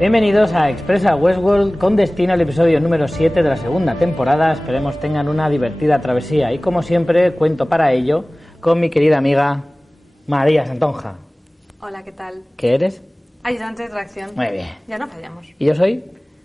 Bienvenidos a Expresa Westworld con destino al episodio número 7 de la segunda temporada. Esperemos tengan una divertida travesía y como siempre cuento para ello con mi querida amiga María Santonja. Hola, ¿qué tal? ¿Qué eres? Ayudante de tracción. Muy bien. Ya no fallamos. ¿Y yo soy?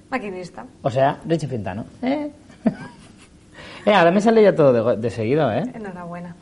Maquinista. O sea, Richie Fintano. ¿Eh? eh, ahora me sale ya todo de, de seguido, ¿eh? Enhorabuena.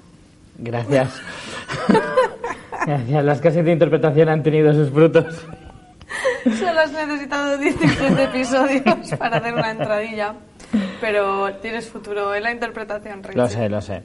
Gracias. Gracias. Las clases de interpretación han tenido sus frutos. Solo has necesitado 17 episodios para hacer una entradilla. Pero tienes futuro en la interpretación, Richie. Lo sé, lo sé.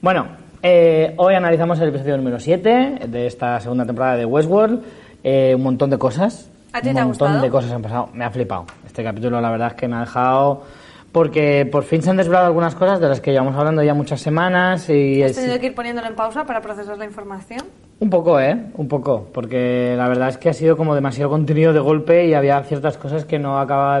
Bueno, eh, hoy analizamos el episodio número 7 de esta segunda temporada de Westworld. Eh, un montón de cosas. ¿A ti un te ha montón gustado? de cosas han pasado. Me ha flipado. Este capítulo, la verdad es que me ha dejado. Porque por fin se han desvelado algunas cosas de las que llevamos hablando ya muchas semanas. Y ¿Has es- tenido que ir poniéndolo en pausa para procesar la información? Un poco, ¿eh? Un poco. Porque la verdad es que ha sido como demasiado contenido de golpe y había ciertas cosas que no acababa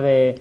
de,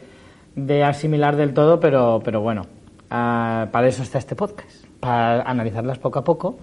de asimilar del todo, pero, pero bueno, ah, para eso está este podcast. Para analizarlas poco a poco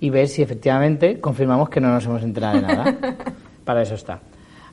y ver si efectivamente confirmamos que no nos hemos enterado de nada. para eso está.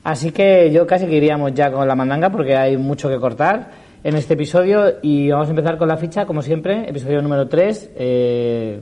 Así que yo casi que iríamos ya con la mandanga porque hay mucho que cortar en este episodio y vamos a empezar con la ficha, como siempre, episodio número 3. Eh,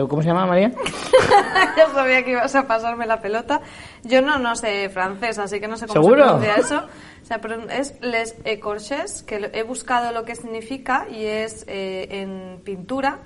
¿Cómo se llama, María? ya sabía que ibas a pasarme la pelota. Yo no, no sé francés, así que no sé cómo ¿Seguro? se pronuncia eso. O sea, pero es les écorches, que he buscado lo que significa y es eh, en pintura,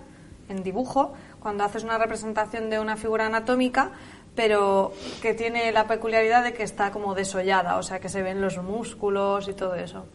en dibujo, cuando haces una representación de una figura anatómica, pero que tiene la peculiaridad de que está como desollada, o sea, que se ven los músculos y todo eso.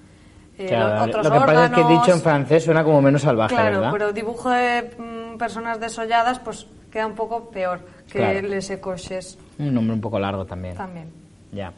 Eh, Claro, lo- otros lo que pasa es que órganos. dicho en francés suena como menos salvaje, Claro, ¿verdad? pero dibujo de mm, personas desolladas, pues queda un poco peor que Claro. les écorches Un nombre un poco largo también. también. Ya.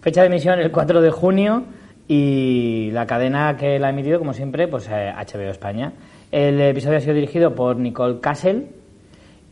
Fecha de emisión el 4 de junio y la cadena que la ha emitido, como siempre, pues eh, HBO España. El episodio ha sido dirigido por Nicole Castle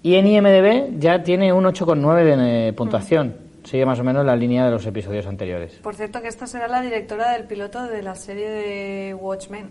y en IMDB ya tiene un 8,9 de eh, puntuación. Sigue más o menos la línea de los episodios anteriores. Por cierto, que esta será la directora del piloto de la serie de Watchmen.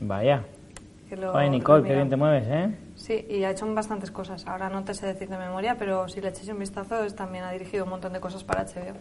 Vaya. que lo- Oye, Nicole, qué bien te mueves, ¿eh? Sí, y ha hecho bastantes cosas. Ahora no te sé decir de memoria, pero si le echéis un vistazo, es- también ha dirigido un montón de cosas para HBO.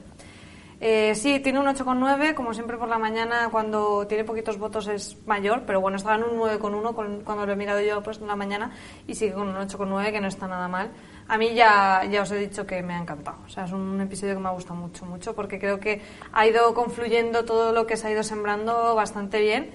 Eh, sí, tiene un 8,9, como siempre por la mañana, cuando tiene poquitos votos es mayor, pero bueno, estaba en un 9,1 con- cuando lo he mirado yo pues, en la mañana y sigue con un 8,9, que no está nada mal. A mí ya, ya os he dicho que me ha encantado. O sea, es un episodio que me ha gustado mucho, mucho, porque creo que ha ido confluyendo todo lo que se ha ido sembrando bastante bien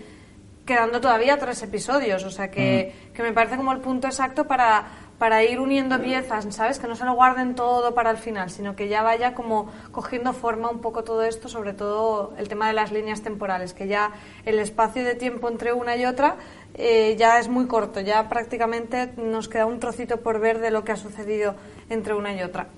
quedando todavía tres episodios, o sea que, que me parece como el punto exacto para, para ir uniendo piezas, ¿sabes? Que no se lo guarden todo para el final, sino que ya vaya como cogiendo forma un poco todo esto, sobre todo el tema de las líneas temporales, que ya el espacio de tiempo entre una y otra eh, ya es muy corto, ya prácticamente nos queda un trocito por ver de lo que ha sucedido entre una y otra.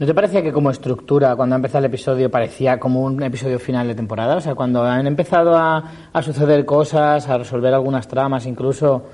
¿No te parecía que como estructura, cuando ha empezado el episodio, parecía como un episodio final de temporada? O sea, cuando han empezado a, a suceder cosas, a resolver algunas tramas, incluso,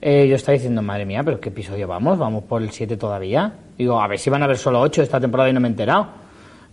eh, yo estaba diciendo, madre mía, pero ¿qué episodio vamos? ¿Vamos por el 7 todavía? Digo, a ver si van a haber solo 8 esta temporada y no me he enterado.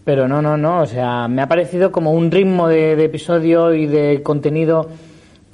Pero no, no, no, o sea, me ha parecido como un ritmo de, de episodio y de contenido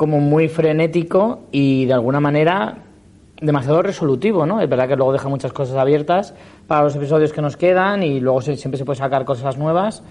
como muy frenético y de alguna manera demasiado resolutivo, ¿no? Es verdad que luego deja muchas cosas abiertas para los episodios que nos quedan y luego se- siempre se puede sacar cosas nuevas,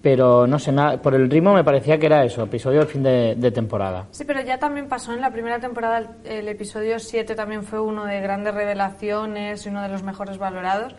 pero no sé, me- por el ritmo me parecía que era eso, episodio del fin de, de temporada. Sí, pero ya también pasó en la primera temporada, el, el episodio 7 también fue uno de grandes revelaciones y uno de los mejores valorados,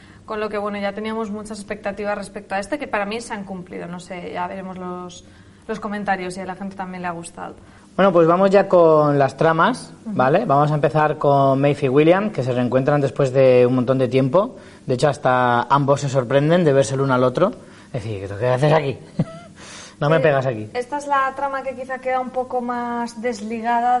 con lo que bueno, ya teníamos muchas expectativas respecto a este que para mí se han cumplido, no sé, ya veremos los, los comentarios y a la gente también le ha gustado. Bueno, pues vamos ya con las tramas, ¿vale? Vamos a empezar con Maeve y William, que se reencuentran después de un montón de tiempo. De hecho, hasta ambos se sorprenden de verse el uno al otro. Es decir, ¿qué haces aquí? no me pegas aquí. Esta es la trama que quizá queda un poco más desligada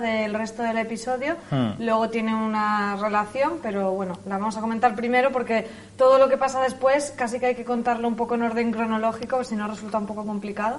del resto del episodio. Hmm. Luego tiene una relación, pero bueno, la vamos a comentar primero porque todo lo que pasa después casi que hay que contarlo un poco en orden cronológico, si no resulta un poco complicado.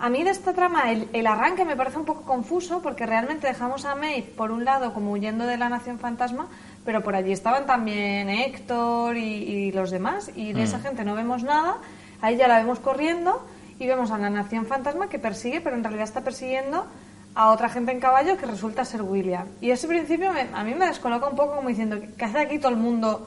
A mí de esta trama el, el arranque me parece un poco confuso porque realmente dejamos a Maeve por un lado como huyendo de la Nación Fantasma, pero por allí estaban también Héctor y, y los demás y de esa gente no vemos nada. Ahí ya la vemos corriendo y vemos a la Nación Fantasma que persigue, pero en realidad está persiguiendo a otra gente en caballo que resulta ser William. Y ese principio me- a mí me descoloca un poco como diciendo, ¿qué hace aquí todo el mundo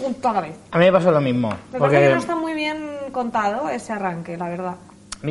junto a la vez? A mí me pasó lo mismo. Me parece Porque que no está muy bien contado ese arranque, la verdad.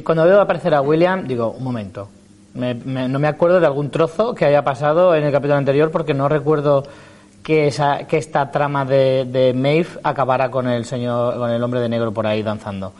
Cuando veo aparecer a William, digo, un momento. Me- me- no me acuerdo de algún trozo que haya pasado en el capítulo anterior porque no recuerdo que, esa, que esta trama de, de Maeve acabara con el señor, con el hombre de negro por ahí danzando.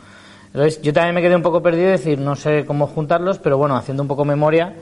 Entonces yo también me quedé un poco perdido, es decir, no sé cómo juntarlos, pero bueno, haciendo un poco memoria,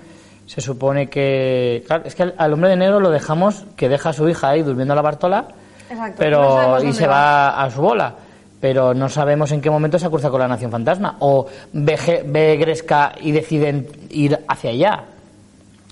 se supone que... Claro, es que al, hombre de negro lo dejamos que deja a su hija ahí durmiendo a la Bartola, Exacto, pero y se va. va a su bola. Pero no sabemos en qué momento se cruza con la Nación Fantasma. O ve, Gresca y deciden ir hacia allá.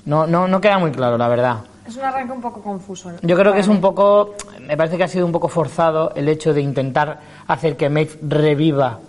No, no, no queda muy claro, la verdad. Es un arranque un poco confuso. ¿no? Yo creo que es un poco, me parece que ha sido un poco forzado el hecho de intentar hacer que Maeve reviva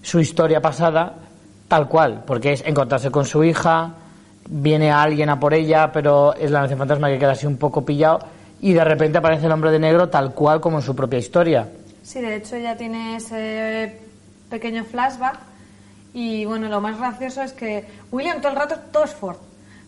su historia pasada tal cual, porque es encontrarse con su hija, viene alguien a por ella, pero es la nación fantasma que queda así un poco pillado y de repente aparece el hombre de negro tal cual como en su propia historia. Sí, de hecho ella tiene ese pequeño flashback y bueno, lo más gracioso es que William todo el rato todo es Ford.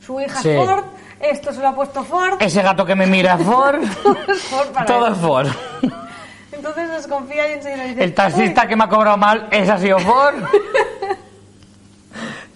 Su hija Sí. es Ford, esto se lo ha puesto Ford, Ese gato que me mira Ford, todo es Ford para todo él. es Ford. Entonces desconfía y enseguida dice, El taxista "Uy, que me ha cobrado mal, ese ha sido Ford.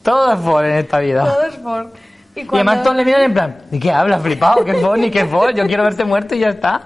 Todo es Ford en esta vida. todo es Ford. Y, Y cuando- además todos le miran en plan, ¿de qué hablas, flipado? ¿Qué Ford ni qué Ford? Yo quiero verte muerto y ya está.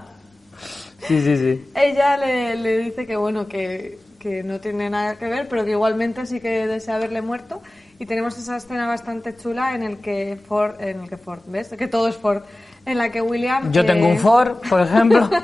Sí, sí, sí. ella le, le dice que bueno, que, que no tiene nada que ver, pero que igualmente sí que desea haberle muerto. Y tenemos esa escena bastante chula en el que Ford, en el que Ford, ¿ves? Que todo es Ford. En la que William... Yo tengo eh, un Ford, por ejemplo.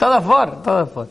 Todo es Ford, todo es Ford.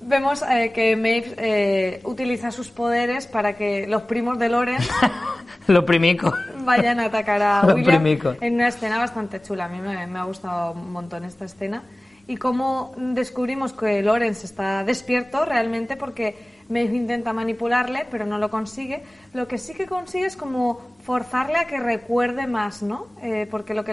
Vemos eh, que Maeve eh, utiliza sus poderes para que los primos de Loren Lo primico. Vayan a atacar a William en una escena bastante chula. A mí me, me ha gustado un montón esta escena. Y cómo descubrimos que Lorenz está despierto realmente porque Maeve intenta manipularle, pero no lo consigue. Lo que sí que consigue es como forzarle a que recuerde más, ¿no? Eh, porque lo que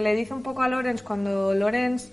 le dice un poco a Lorenz cuando Lorenz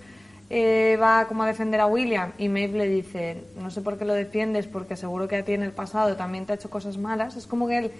eh, va como a defender a William y Maeve le dice, no sé por qué lo defiendes, porque seguro que a ti en el pasado también te ha hecho cosas malas. Es como que él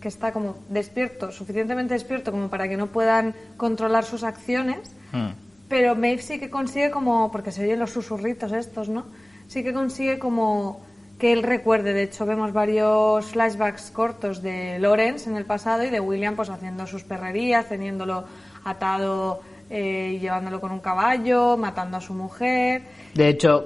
que está como despierto, suficientemente despierto como para que no puedan controlar sus acciones, Mm. pero Maeve sí que consigue como, porque se oyen los susurritos estos, ¿no? Sí que consigue como que él recuerde. De hecho, vemos varios flashbacks cortos de Lawrence en el pasado y de William pues haciendo sus perrerías, teniéndolo atado eh, y llevándolo con un caballo, matando a su mujer. De hecho,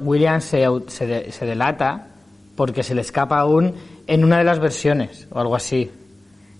William se, se, de- se delata porque se le escapa aún en una de las versiones o algo así.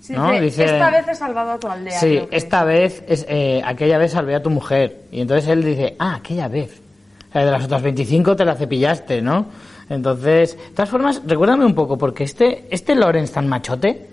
Sí, ¿No? dice, Dice- esta vez he salvado a tu aldea. Sí, esta vez, es, eh, aquella vez salvé a tu mujer. Y entonces él dice, ah, aquella vez. O sea, de las otras 25 te la cepillaste, ¿no? Entonces, de todas formas, recuérdame un poco, porque este, este Lorenz tan machote,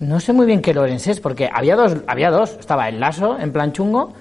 no sé muy bien qué Lorenz es, porque había dos, había dos. Estaba el lazo, en plan chungo,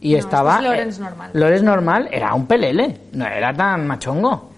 y No, estaba... este es Lorenz normal. Lorenz normal era un pelele, no era tan machongo.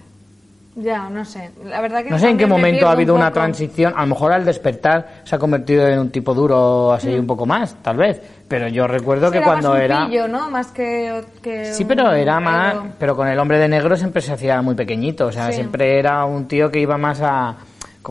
Ya, no sé. La verdad que No sé en qué momento ha un habido una transición. A lo mejor al despertar se ha convertido en un tipo duro, así Mm. un poco más, tal vez. Pero yo recuerdo que Era cuando más un era. pillo, ¿no? Más que, que Sí, pero era más. Pero con el hombre de negro siempre se hacía muy pequeño. O sea, Sí. siempre era un tío que iba más a.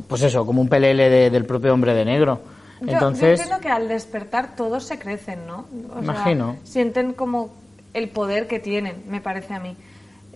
Pues eso, como un pelele de- del propio hombre de negro. Yo- Entonces. Yo entiendo que al despertar todos se crecen, ¿no? O sea, Imagino. sienten como el poder que tienen, me parece a mí.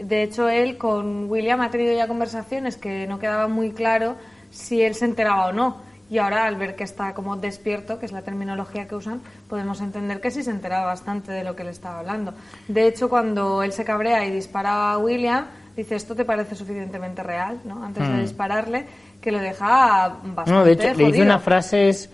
De hecho, él con William ha tenido ya conversaciones que no quedaba muy claro si él se enteraba o no. Y ahora, al ver que está como despierto, que es la terminología que usan, podemos entender que sí se enteraba bastante de lo que le estaba hablando. De hecho, cuando él se cabrea y dispara a William, dice, esto te parece suficientemente real, ¿no? Antes de dispararle, que le deja bastante No, de hecho, le dice una frase es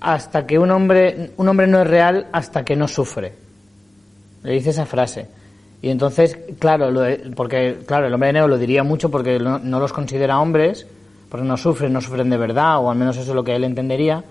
hasta que un hombre, un hombre no es real hasta que no sufre. Le dice esa frase. Y entonces, claro, lo de- porque claro, el hombre de negro lo diría mucho porque no, no los considera hombres, porque no sufren, no sufren de verdad, o al menos eso es lo que él entendería.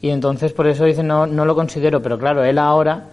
Y entonces por eso dice no, no lo considero, pero claro, él ahora,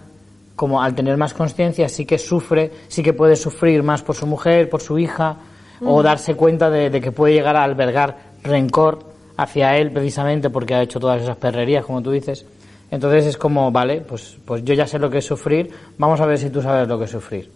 como al tener más conciencia, sí que sufre, sí que puede sufrir más por su mujer, por su hija, o darse cuenta de, de que puede llegar a albergar rencor hacia él precisamente porque ha hecho todas esas perrerías, como tú dices. Entonces es como, vale, pues, pues yo ya sé lo que es sufrir, vamos a ver si tú sabes lo que es sufrir.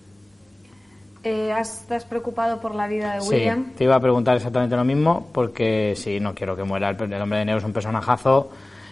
Eh, ¿has, ¿Te has preocupado por la vida de Sí, William? te iba a preguntar exactamente lo mismo porque sí, no quiero que muera. El, el hombre de negro es un personajazo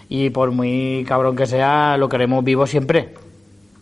y por muy cabrón que sea, lo queremos vivo siempre.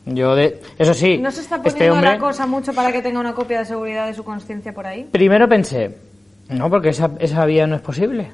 Yo de, eso sí, ¿No se está poniendo este hombre, la cosa mucho para que tenga una copia de seguridad de su conciencia por ahí? primero pensé, no, porque esa, esa vía no es posible.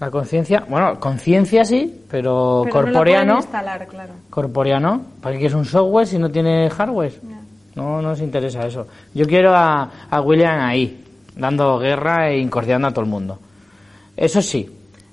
La conciencia, bueno, conciencia sí, pero, Pero corpórea no. no. instalar, claro. Corpórea no. ¿Para qué es un software si no tiene hardware? No nos interesa eso. Yo quiero a, a William ahí, dando guerra e incordiando a todo el mundo. Eso sí,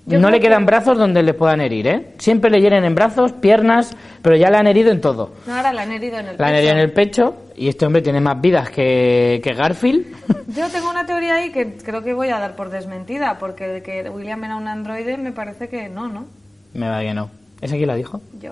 Yo no le quedan que- brazos donde le puedan herir, ¿eh? Siempre le hieren en brazos, piernas, pero ya le han herido en todo. No, ahora la han herido en el Le han pecho. herido en el pecho y este hombre tiene más vidas que, que Garfield. Yo tengo una teoría ahí que creo que voy a dar por desmentida, porque de que William era un androide me parece que no, ¿no? Me va que no. ¿Ese quién la dijo? Yo.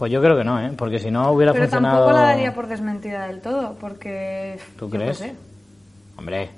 Pues yo creo que no, ¿eh? Porque si no hubiera Pero funcionado... tampoco la daría por desmentida del todo, porque... ¿Tú yo crees? sé. Hombre.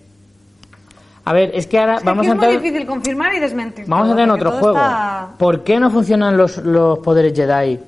A ver, es que ahora Es que vamos aquí a es muy entrar... difícil confirmar y desmentir. Vamos a tener porque otro juego. está- ¿Por qué no funcionan los, los poderes Jedi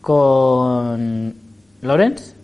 con Lawrence?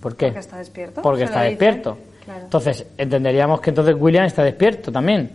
¿Por qué? Porque está despierto. Porque se está despierto. Claro. Entonces, entenderíamos que entonces William está despierto también,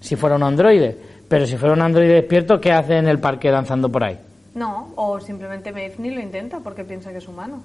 si fuera un androide. Pero si fuera un androide despierto, ¿qué hace en el parque danzando por ahí? No, o simplemente Maeve ni lo intenta porque piensa que es humano.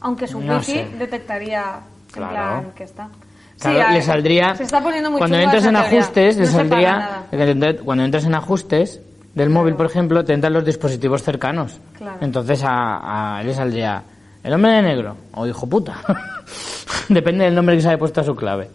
Aunque su No sé. detectaría en Claro. plan que está. Claro, le saldría... Se está poniendo muy Cuando esa en teoría. ajustes, le No saldría... Cuando entres en ajustes del móvil, por ejemplo, te entran los dispositivos cercanos. Claro. Entonces a, a él le saldría el hombre de negro o hijo puta. Depende del nombre que se haya puesto a su clave.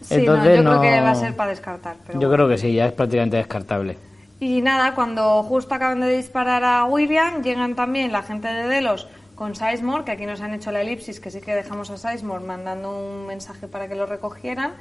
Sí, Entonces, no, yo creo que va a ser para descartar. Pero Yo bueno. creo que sí, ya es prácticamente descartable. Y nada, cuando justo acaban de disparar a William, llegan también la gente de Delos con Sizemore, que aquí nos han hecho la elipsis, que sí que dejamos a Sizemore mandando un mensaje para que lo recogieran.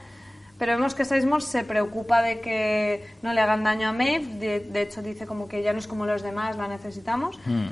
Pero vemos que Sizemore se preocupa de que no le hagan daño a Maeve. De, de hecho, dice como que ya no es como los demás, la necesitamos. Hmm.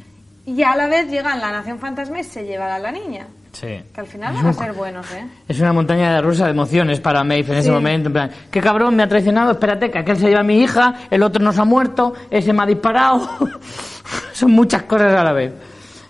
Y a la vez llegan la Nación Fantasma y se llevan a la niña. Sí. Que al final van a ser buenos, ¿eh? Es una montaña de rusa de emociones para Maeve en ese Sí. momento. En plan, qué cabrón, me ha traicionado, espérate, que aquel se lleva a mi hija, el otro nos ha muerto, ese me ha disparado. Son muchas cosas a la vez.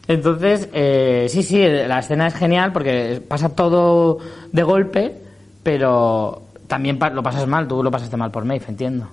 Entonces, eh, sí, sí, la escena es genial porque pasa todo de golpe, pero también lo pasas mal, tú lo pasaste mal por Maeve, entiendo.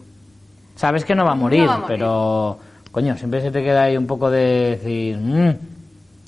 Sabes que no va a morir, va a morir. pero, coño, siempre se te queda ahí un poco de decir, "Mm,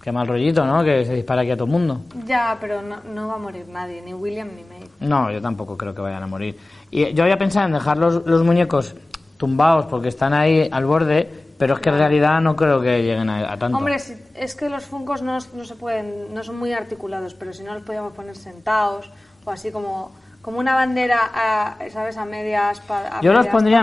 qué mal rollito, ¿no? Que se dispara aquí a todo el mundo. Ya, pero no, no va a morir nadie, ni William ni Maeve. No, yo tampoco creo que vayan a morir. Y yo había pensado en dejar los, los muñecos tumbados porque están ahí al borde, pero es que en realidad no creo que lleguen a, a tanto. Hombre, si- es que los funcos no, no se pueden, no son muy articulados, pero si no los podíamos poner sentados o así como, como una bandera, a, ¿sabes? A medias. a yo los pondría,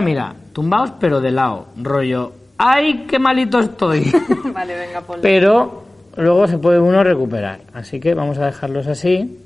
mira, tumbados pero de lado, rollo, ¡ay, qué malito estoy! vale, venga, ponle. pero luego se puede uno recuperar. Así que vamos a dejarlos así.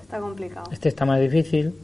Está complicado. Este está más difícil.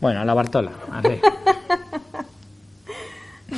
Bueno, la Bartola, así.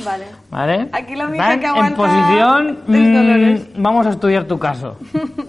Vale. ¿Vale? Aquí la única Van que En aguanta posición, es mm, vamos a estudiar tu caso.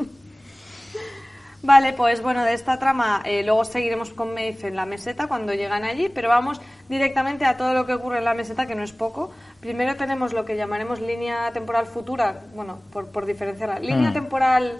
Vale, pues bueno, de esta trama eh, luego seguiremos con Maeve en la meseta cuando llegan allí, pero vamos directamente a todo lo que ocurre en la meseta, que no es poco. Primero tenemos lo que llamaremos línea temporal futura, bueno, por, por diferenciarla. Línea Mm. temporal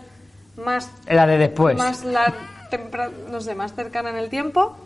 más La de después. más la no sé, más cercana en el tiempo,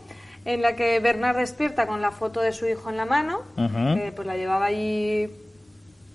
en la que Bernard despierta con la foto de su hijo en la mano, que pues la llevaba allí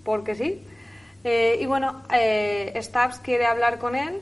porque sí. Eh, y bueno, eh, Stubbs quiere hablar con él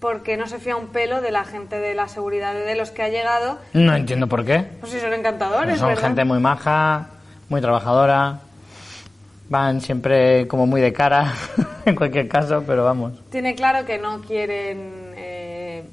porque no se fía un pelo de la gente de la seguridad de los que ha llegado. No entiendo por qué. Pues sí, son encantadores, Son ¿verdad? gente muy maja, muy trabajadora. Van siempre como muy de cara, en cualquier caso, pero vamos. Tiene claro que no quieren eh,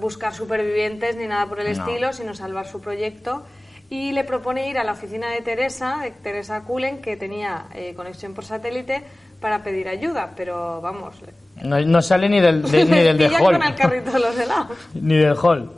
buscar supervivientes ni nada por el No. estilo, sino salvar su proyecto. Y le propone ir a la oficina de Teresa, de Teresa Cullen, que tenía eh, conexión por satélite, para pedir ayuda. Pero vamos, No, no sale ni del, de, ni del de hall. con el carrito de los helados. Ni del hall.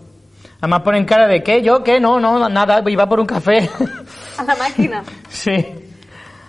Además ponen cara de ¿qué? ¿Yo qué? No, no, nada, iba por un café. A la máquina. sí.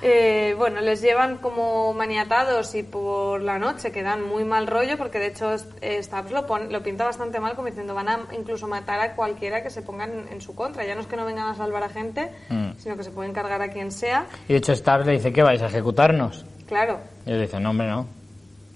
Eh, bueno, les llevan como maniatados y por la noche que dan muy mal rollo porque de hecho eh, Stubbs lo, pon- lo pinta bastante mal como diciendo van a incluso matar a cualquiera que se pongan en, su contra. Ya no es que no vengan a salvar a gente, Mm. sino que se pueden cargar a quien sea. Y de hecho Stubbs le dice, ¿qué vais a ejecutarnos? Claro, Y él dice, no, hombre, no.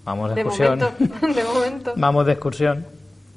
Vamos de de excursión. momento, de momento. Vamos de excursión.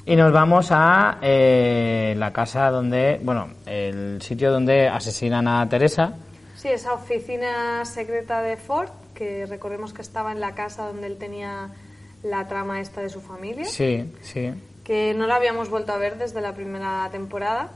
Y nos vamos a eh, la casa donde, bueno, el sitio donde asesinan a Teresa. Sí, esa oficina secreta de Ford, que recordemos que estaba en la casa donde él tenía la trama esta de su familia, Sí, sí. que no la habíamos vuelto a ver desde la primera temporada.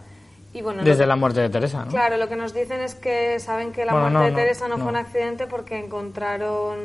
Y bueno, Desde lo- la muerte de Teresa, ¿no? Claro, lo que nos dicen es que saben que la Bueno, muerte no, de Teresa no, no. fue un accidente porque encontraron,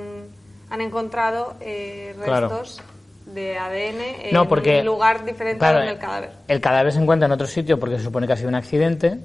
han encontrado eh, Claro. restos de ADN en porque... un lugar diferente claro, del cadáver. El cadáver se encuentra en otro sitio porque se supone que ha sido un accidente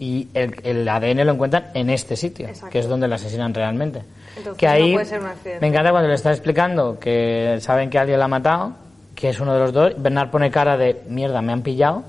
y el, el ADN lo encuentran en este sitio, Exacto. que es donde lo asesinan realmente. Entonces, que no ahí puede ser un accidente. me encanta cuando le está explicando que saben que alguien la ha matado, que es uno de los dos. Bernard pone cara de mierda, me han pillado.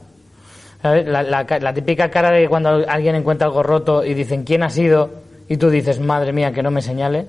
¿Sabes? La, la ca- la típica cara de cuando alguien encuentra algo roto y dicen quién ha sido y tú dices madre mía que no me señale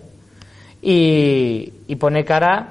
y, y pone cara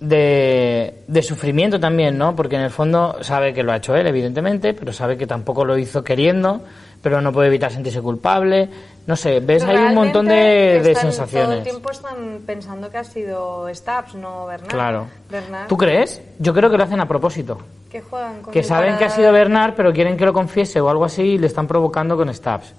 de, de sufrimiento también, ¿no? Porque en el fondo sabe que lo ha hecho él, evidentemente, pero sabe que tampoco lo hizo queriendo, pero no puede evitar sentirse culpable. No sé, ves Pero ahí un montón de, realmente de están- Todo el sensaciones. tiempo están pensando que ha sido Stubbs, no Bernard. Claro. Bernard, ¿Tú crees? Yo creo que lo hacen a propósito. que juegan con Que saben que ha sido Bernard, pero quieren que lo confiese o algo así y le están provocando con stabs.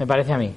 Me parece a mí.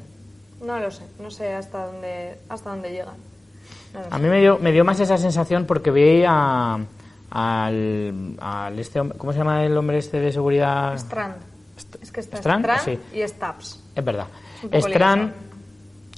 No lo sé, no sé hasta dónde, hasta dónde llegan. No A sé. mí me dio, me dio más esa sensación porque vi a, al, al este hombre, ¿cómo se llama el hombre este de seguridad? Strand. Es que está Strand, Strand, sí. y Stubbs. Es verdad. poco Strand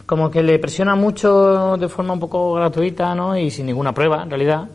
como que le presiona mucho de forma un poco gratuita, ¿no? Y sin ninguna prueba, en realidad.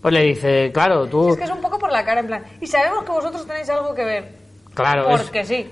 Pues le dice, claro, tú... Es que es un poco por la cara, en plan. Y sabemos que vosotros tenéis algo que ver. Claro, es- Porque sí.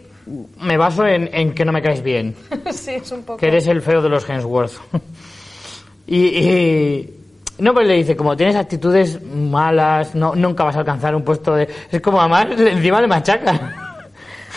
me baso en, en que no me caes bien. sí, es un poco. que eres el feo de los Hemsworth. y, y- no, pues le dice, como tienes actitudes malas, no, nunca vas a alcanzar un puesto de... Es como además encima le machaca.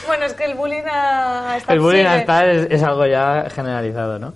Bueno, es que el bullying a El bullying sigue. hasta es, es algo ya generalizado, ¿no?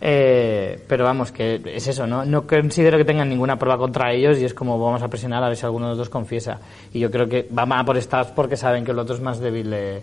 Eh, pero vamos, que es eso, ¿no? No considero que tengan ninguna prueba contra ellos y es como vamos a presionar a ver si alguno de los dos confiesa. Y yo creo que van a por Stabs porque saben que el otro es más débil de,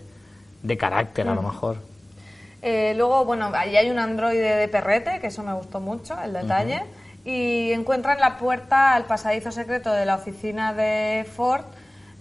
de carácter, a lo mejor. Eh, luego, bueno, ahí hay un androide de perrete, que eso me gustó mucho, el detalle. Y encuentran la puerta al pasadizo secreto de la oficina de Ford,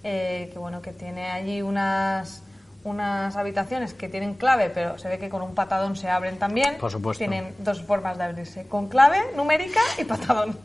eh, que bueno, que tiene allí unas, unas habitaciones que tienen clave, pero se ve que con un patadón se abren también. Por supuesto. Tienen dos formas de abrirse, con clave numérica y patadón.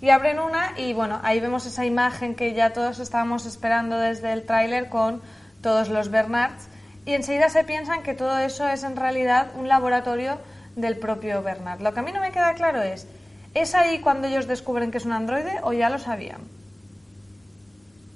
Y abren una y bueno, ahí vemos esa imagen que ya todos estábamos esperando desde el tráiler con todos los Bernards y enseguida se piensan que todo eso es en realidad un laboratorio del propio Bernard. Lo que a mí no me queda claro es, ¿es ahí cuando ellos descubren que es un androide o ya lo sabían?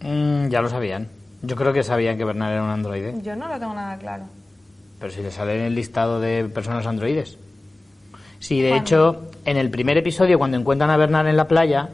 Mm, ya lo sabían. Yo creo que sabían que Bernard era un androide. Yo no lo tengo nada claro. Pero si le sale en el listado de personas androides. Sí, de ¿Cuándo? hecho, en el primer episodio, cuando encuentran a Bernard en la playa,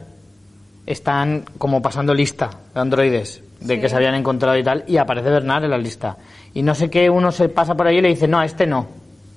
están como pasando lista de androides de Sí. que se habían encontrado y tal, y aparece Bernard en la lista. Y no sé qué, uno se pasa por ahí y le dice, no, a este no.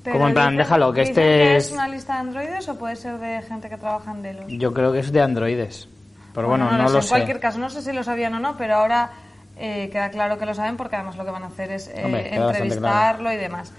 Pero como en plan, dicen- déjalo, que este que es... es una lista de androides o puede ser de gente que trabaja en Delos? Yo creo que es de androides. Pero bueno, no, lo sé. En cualquier caso, no sé si lo sabían o no, pero ahora eh, queda claro que lo saben porque además lo que van a hacer es eh, Hombre, entrevistarlo y demás.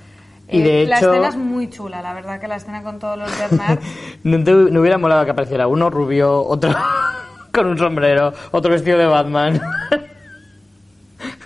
Y Eh, de La hecho- escena es muy chula, la verdad que la escena con todos los Bernard. ¿No, te- no hubiera molado que apareciera uno rubio, otro con un sombrero, otro vestido de Batman?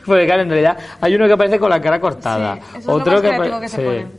Porque claro, en realidad hay uno que aparece con la cara cortada. Sí, eso es lo otro más que que se sí. ponen.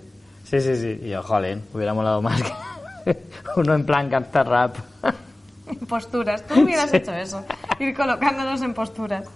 sí, sí, sí. Y ojalá, hubiera molado más que uno en plan canta rap. Posturas. Tú hubieras hecho eso. ir colocándonos en posturas.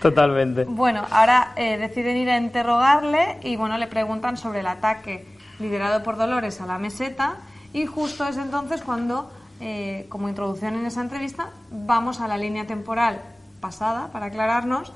Totalmente. Bueno, ahora eh, deciden ir a interrogarle y bueno, le preguntan sobre el ataque liderado por Dolores a la meseta y justo es entonces cuando, eh, como introducción en esa entrevista, vamos a la línea temporal pasada para aclararnos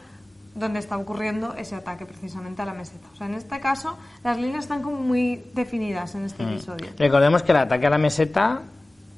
donde está ocurriendo ese ataque precisamente a la meseta. O sea, en este caso, las líneas están como muy definidas en este episodio. Recordemos que el ataque a la meseta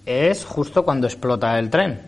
es justo cuando explota el tren.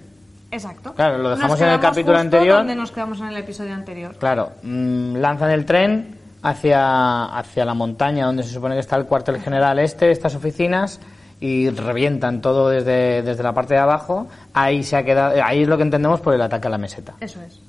Exacto. Claro, lo dejamos en el capítulo justo anterior. donde nos quedamos en el episodio anterior. Claro, mm, lanzan el tren hacia, hacia la montaña donde se supone que está el cuartel general este, estas oficinas, y revientan todo desde, desde la parte de abajo. Ahí se ha quedado, ahí es lo que entendemos por el ataque a la meseta. Eso es.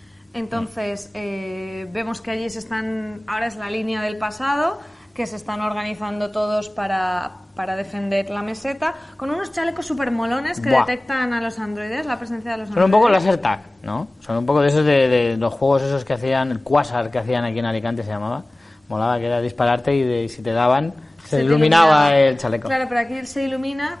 Entonces, eh, vemos que allí se están, ahora es la línea del pasado, que se están organizando todos para, para defender la meseta, con unos chalecos super molones que Buah. detectan a los androides, la presencia de los Son un poco androides. laser tag, ¿no? Son un poco de esos de, de los juegos esos que hacían, el Quasar que hacían aquí en Alicante se llamaba. Molaba que era dispararte y, de- y si te daban se, iluminaba el chaleco. Claro, pero aquí se ilumina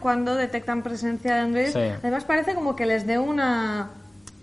cuando detectan presencia de androides. Sí. Además parece como que les dé una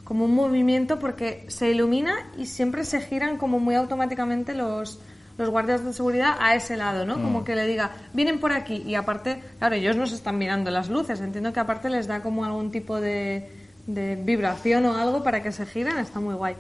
como un movimiento porque se ilumina y siempre se giran como muy automáticamente los los guardias de seguridad a ese lado, ¿no? Mm. Como que le diga, vienen por aquí y aparte, claro, ellos nos están mirando las luces, entiendo que aparte les da como algún tipo de, de vibración o algo para que se giren, está muy guay.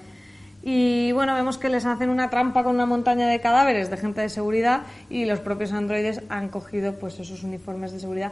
Y bueno, vemos que les hacen una trampa con una montaña de cadáveres de gente de seguridad y los propios androides han cogido pues esos uniformes de seguridad.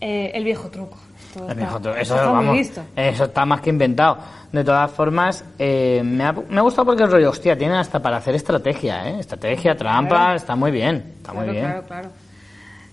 Eh, el viejo truco. Esto El viejo truco. Eso, está muy vamos, visto. eso está más que inventado. De todas formas, eh, me, ha, me ha gustado porque el rollo, hostia, tienen hasta para hacer estrategia, ¿eh? Estrategia, trampa, Claro. está muy bien. Está muy bien. claro, claro.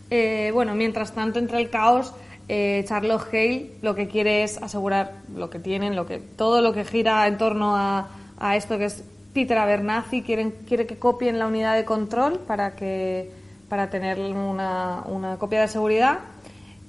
Eh, bueno, mientras tanto, entre el caos, eh, Charlotte Hale lo que quiere es asegurar lo que tienen, lo que todo lo que gira en torno a, a esto que es Peter Abernathy, quieren, quiere que copien la unidad de control para que para tener una, una copia de seguridad.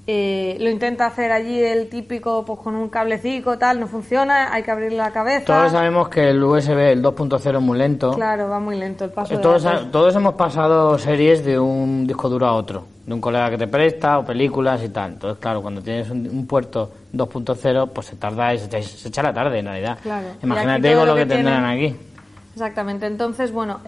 Eh, lo intenta hacer allí el típico, pues con un cablecito, tal, no funciona, hay que abrirle la cabeza. Todos sabemos que el USB, el 2.0 es muy lento. Claro, va muy lento el paso Eh, Todos, todos hemos pasado series de un disco duro a otro, de un colega que te presta o películas y tal. Entonces, claro, cuando tienes un, un puerto 2.0, pues se tarda y se, echa- se echa la tarde en realidad. Claro. Imagínate con lo lo que, que tendrán tienen- aquí. Exactamente. Entonces, bueno,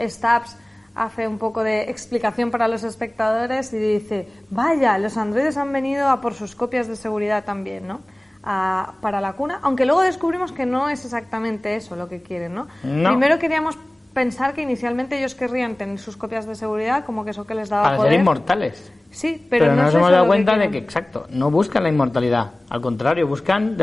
Stabs hace un poco de explicación para los espectadores y dice, vaya, los androides han venido a por sus copias de seguridad también, ¿no? A- para la cuna, aunque luego descubrimos que no es exactamente eso lo que quieren, ¿no? No. Primero queríamos pensar que inicialmente ellos querrían tener sus copias de seguridad, como que eso que les daba Para poder. ser inmortales. Sí, pero, Pero, no nos hemos dado que cuenta de que, exacto, no buscan la inmortalidad. Al contrario, buscan de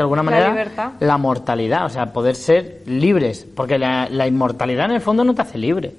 alguna La manera libertad. la mortalidad, o sea, poder ser libres. Porque la, la inmortalidad en el fondo no te hace libre.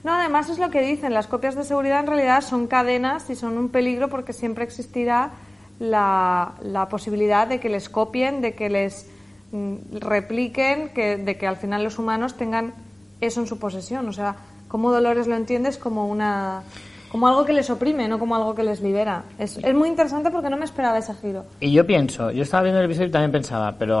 No, además es lo que dicen, las copias de seguridad en realidad son cadenas y son un peligro porque siempre existirá la, la posibilidad de que les copien, de que les mm, repliquen, que, de que al final los humanos tengan eso en su posesión. O sea, como Dolores lo entiendes como una como algo que les oprime, no como algo que les libera. Es, es muy interesante porque no me esperaba ese giro. Y yo pienso, yo estaba viendo el episodio y también pensaba, pero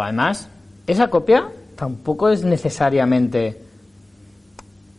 además, esa copia tampoco es necesariamente.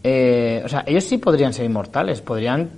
Eh, o sea, ellos sí podrían ser inmortales, podrían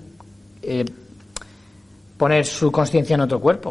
eh, poner su conciencia en otro cuerpo.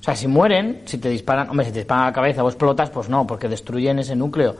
O sea, si mueren, si te disparan, hombre, si te disparan a la cabeza o explotas, pues no, porque destruyen ese núcleo.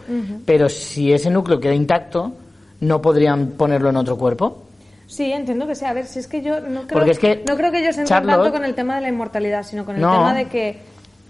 Pero si ese núcleo queda intacto, no podrían ponerlo en otro cuerpo. Sí, entiendo que sí. A ver, si es que yo no creo, es que no creo que ellos entren Charlotte- tanto con el tema de la inmortalidad, sino con el No. tema de que,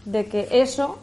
de que eso,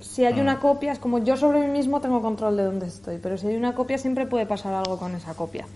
si Ah. hay una copia, es como yo sobre mí mismo tengo control de dónde estoy, pero si hay una copia siempre puede pasar algo con esa copia.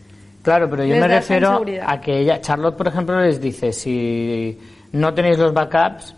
Claro, pero yo Les me refiero a que ella, Charlotte, por ejemplo, les dice, si no tenéis los backups,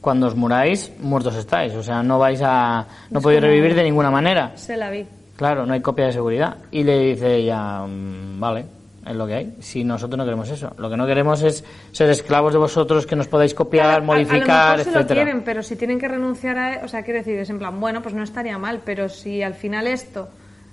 cuando os muráis, muertos estáis. O sea, no vais a, no Es podéis revivir de ninguna manera. Se la vi. Claro, no hay copia de seguridad. Y le dice ella, "Mm, vale, es lo que hay. Si nosotros no queremos eso. Lo que no queremos es ser esclavos de vosotros, que nos podáis copiar, Claro, a- modificar, a, lo mejor sí lo quieren, pero si tienen que renunciar a... O sea, quiero decir, es en plan, bueno, pues no estaría mal, pero si al final esto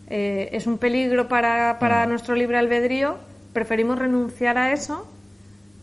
eh, es un peligro para, para Mm. nuestro libre albedrío, preferimos renunciar a eso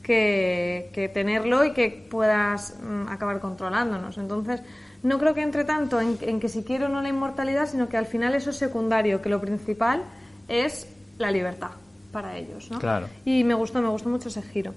que, que tenerlo y que puedas mm, acabar controlándonos. Entonces, no creo que entre tanto en, en que si quiero o no la inmortalidad, sino que al final eso es secundario, que lo principal es la libertad para ellos. ¿no? Claro. Y me gustó, me gustó mucho ese giro.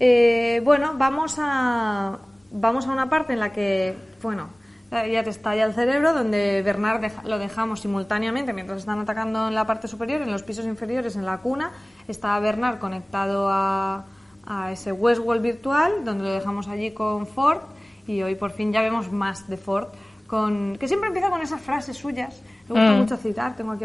Eh, bueno, vamos a, vamos a una parte en la que, bueno, eh, ya te estalla el cerebro, donde Bernard deja- lo dejamos simultáneamente mientras están atacando en la parte superior, en los pisos inferiores, en la cuna. Está Bernard conectado a, a ese Westworld virtual, donde lo dejamos allí con Ford. Y hoy por fin ya vemos más de Ford, con, que siempre empieza con esas frases suyas. Me gusta mucho citar, tengo aquí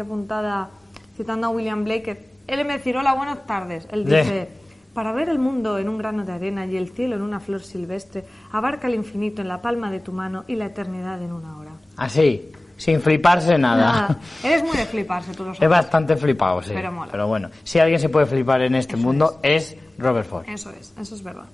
apuntada, citando a William Blake, que él me decía, hola, buenas tardes. Él De- dice, para ver el mundo en un grano de arena y el cielo en una flor silvestre, abarca el infinito en la palma de tu mano y la eternidad en una hora. Así, sin fliparse nada. Nada. Eres muy de fliparse, tú lo Es sabes. bastante flipado, sí. Pero mola. bueno, si alguien se puede flipar en este mundo es Robert Ford. Eso es, eso es verdad.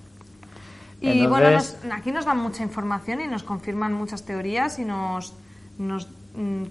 Y Entonces- bueno, nos- aquí nos dan mucha información y nos confirman muchas teorías y nos, nos mm,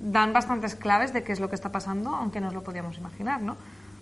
dan bastantes claves de qué es lo que está pasando, aunque nos lo podíamos imaginar, ¿no?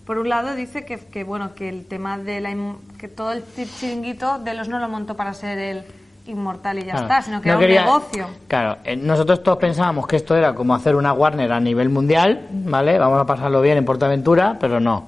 Por un lado dice que, que, bueno que el tema de la que todo el chi- chiringuito de los no lo montó para ser el inmortal y ya Claro. está, sino que No era quería- un negocio. Claro, eh, nosotros todos pensábamos que esto era como hacer una Warner a nivel mundial, ¿vale? Vamos a pasarlo bien en Portaventura, pero no.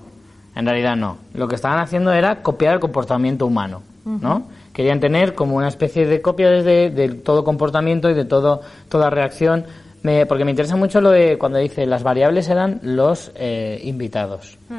En realidad no. Lo que estaban haciendo era copiar el comportamiento humano, ¿no? Querían tener como una especie de copia desde de todo comportamiento y de todo toda reacción. Me- porque me interesa mucho lo de cuando dice las variables eran los eh, invitados, Mm.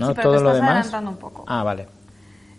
¿no? Sí, pero todo te lo demás. adelantando un poco. Ah, vale.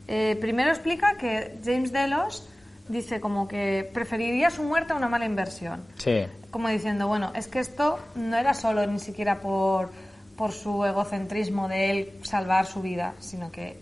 Eh, primero explica que James Delos dice como que preferiría su muerte a una mala inversión. Sí. Como diciendo, bueno, es que esto no era solo ni siquiera por, por su egocentrismo de él salvar su vida, sino que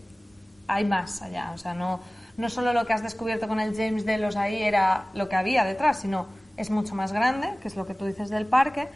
hay más allá. O sea, no, no solo lo que has descubierto con el James Delos ahí era lo que había detrás, sino es mucho más grande, que es lo que tú dices del parque.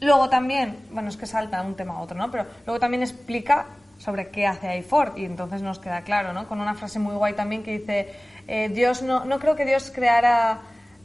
Luego también, bueno, es que salta un tema a otro, ¿no? Pero luego también explica sobre qué hace ahí Ford y entonces nos queda claro, ¿no? Con una frase muy guay también que dice, eh, Dios no, no creo que Dios creara,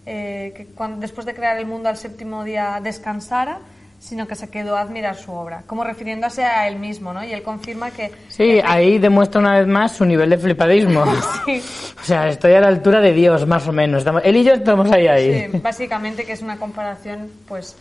eh, que cuando, después de crear el mundo al séptimo día descansara, sino que se quedó a admirar su obra, como refiriéndose a él mismo, ¿no? Y él confirma que... Sí, que- ahí demuestra una vez más su nivel de flipadismo. Sí. O sea, estoy a la altura de Dios, más o menos. Estamos- él y yo estamos ahí, ahí. Sí, básicamente que es una comparación, pues,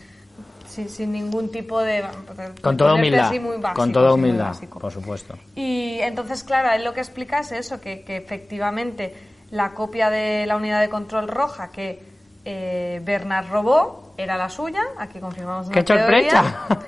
sin, sin ningún tipo de... Con toda humildad. muy básico, con toda humildad, por supuesto. Y entonces, claro, él lo que explica es eso, que, que efectivamente la copia de la unidad de control roja que eh, Bernard robó era la suya, aquí confirmamos una ¡Qué teoría, sorpresa!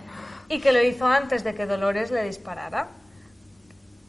y que lo hizo antes de que Dolores le disparara.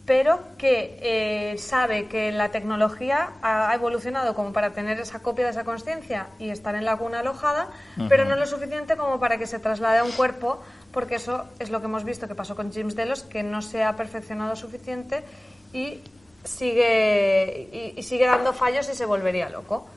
Pero que eh, sabe que la tecnología ha evolucionado como para tener esa copia de esa conciencia y estar en la cuna alojada, pero no lo suficiente como para que se traslade a un cuerpo, porque eso es lo que hemos visto que pasó con James Delos, que no se ha perfeccionado suficiente y sigue, y, y sigue dando fallos y se volvería loco.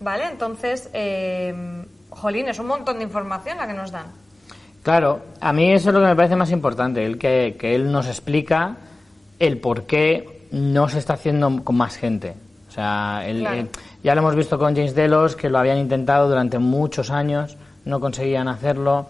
¿Vale? Entonces, eh, jolín, es un montón de información la que nos dan. Claro, a mí eso es lo que me parece más importante, el que, que él nos explica el por qué no se está haciendo con más gente. O sea, él- Claro. él- ya lo hemos visto con James Delos, que lo habían intentado durante muchos años, no conseguían hacerlo.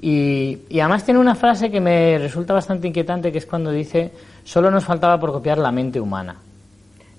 Y, y además tiene una frase que me resulta bastante inquietante, que es cuando dice, solo nos faltaba por copiar la mente humana.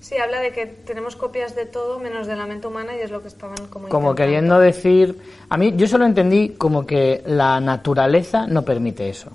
Sí, habla de que tenemos copias de todo menos de la mente humana y es lo que estaban como Como intentando. queriendo decir, a mí yo solo entendí como que la naturaleza no permite eso.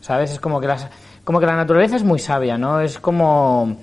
¿Sabes? Es como que las como que la naturaleza es muy sabia, ¿no? Es como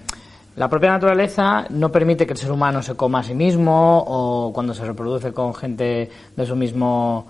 la propia naturaleza no permite que el ser humano se coma a sí mismo o cuando se reproduce con gente de su mismo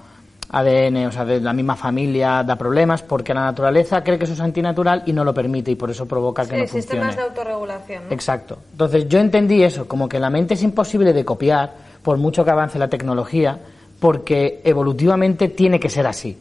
ADN, o sea, de la misma familia, da problemas porque la naturaleza cree que eso es antinatural y no lo permite y por eso provoca que no funcione. sistemas de autorregulación. ¿no? Exacto. Entonces yo entendí eso, como que la mente es imposible de copiar por mucho que avance la tecnología, porque evolutivamente tiene que ser así.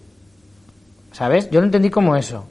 ¿Sabes? Yo lo entendí como eso.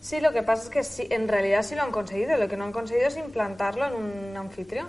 Sí, lo que pasa es que sí, en realidad sí lo han conseguido. Lo que no han conseguido es implantarlo en un anfitrión.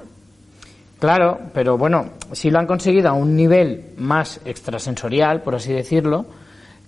Claro, pero bueno, sí lo han conseguido a un nivel más extrasensorial, por así decirlo,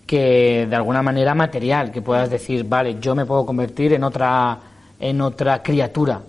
que de alguna manera material, que puedas decir, vale, yo me puedo convertir en otra en otra criatura.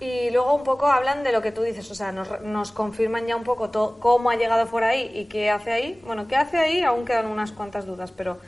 Y luego un poco hablan de lo que tú dices, o sea, nos, nos confirman ya un poco to- cómo ha llegado por ahí y qué hace ahí. Bueno, qué hace ahí aún quedan unas cuantas dudas, pero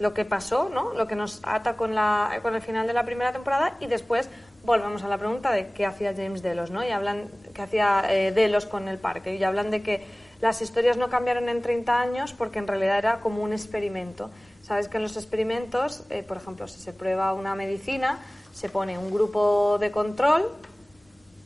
lo que pasó, ¿no? Lo que nos ata con, la, con el final de la primera temporada y después volvemos a la pregunta de qué hacía James Delos, ¿no? Y hablan qué hacía eh, Delos con el parque y hablan de que las historias no cambiaron en 30 años porque en realidad era como un experimento. Sabes que en los experimentos, eh, por ejemplo, si se prueba una medicina, se pone un grupo de control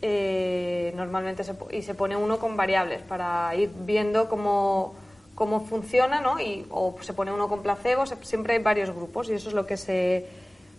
eh, normalmente se, y se pone uno con variables para ir viendo cómo, cómo funciona, ¿no? Y, o se pone uno con placebo, siempre hay varios grupos y eso es lo que se,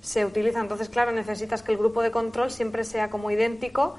se utiliza. Entonces, claro, necesitas que el grupo de control siempre sea como idéntico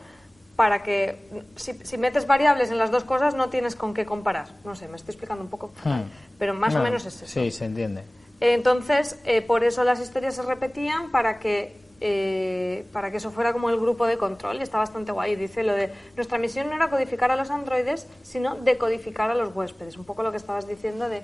para que si, si, metes variables en las dos cosas no tienes con qué comparar. No sé, me estoy explicando un poco, hmm. pero más o menos es eso. Sí, se entiende. Entonces, eh, por eso las historias se repetían para que eh, para que eso fuera como el grupo de control y está bastante guay. Dice lo de nuestra misión no era codificar a los androides, sino decodificar a los huéspedes. Un poco lo que estabas diciendo de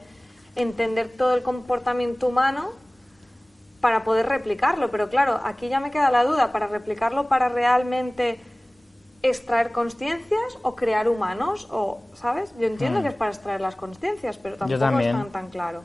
entender todo el comportamiento humano para poder replicarlo. Pero claro, aquí ya me queda la duda, para replicarlo, para realmente extraer conciencias o crear humanos o, ¿sabes? Yo entiendo hmm. que es para extraer las conciencias, pero tampoco es tan, tan claro.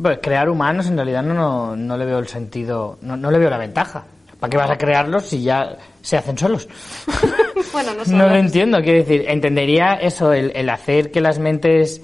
Pues crear humanos en realidad no, no, le veo el sentido, no, no, le veo la ventaja. ¿Para qué vas a crearlos si ya se hacen solos? bueno, no, no lo entiendo, quiero decir, entendería eso, el, el hacer que las mentes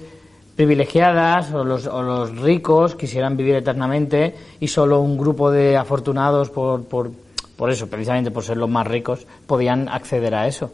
privilegiadas o los, o los ricos quisieran vivir eternamente y solo un grupo de afortunados por, por, por eso, precisamente por ser los más ricos, podían acceder a eso.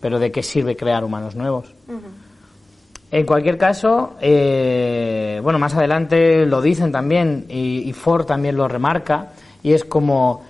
Pero ¿de qué sirve crear humanos nuevos? En cualquier caso, eh, bueno, más adelante lo dicen también y, Ford también lo remarca y es como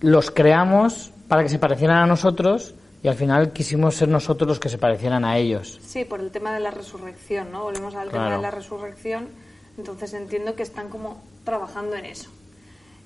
los creamos para que se parecieran a nosotros y al final quisimos ser nosotros los que se parecieran a ellos. Sí, por el tema de la resurrección, ¿no? Volvemos al tema de la resurrección, entonces entiendo que están como trabajando en eso.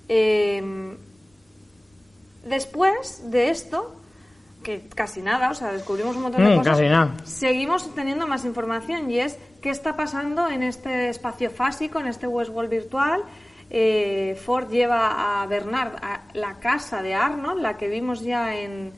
Eh, después de esto, que casi nada, o sea, descubrimos un montón de mm, cosas. Casi nada. Seguimos teniendo más información y es qué está pasando en este espacio fásico, en este Westworld virtual. Eh, Ford lleva a Bernard a la casa de Arnold, la que vimos ya en,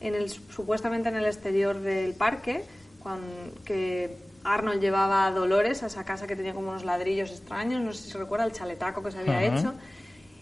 en el, supuestamente en el exterior del parque, cuando, que Arnold llevaba a Dolores a esa casa que tenía como unos ladrillos extraños, no sé si se recuerda el chaletaco que se había hecho.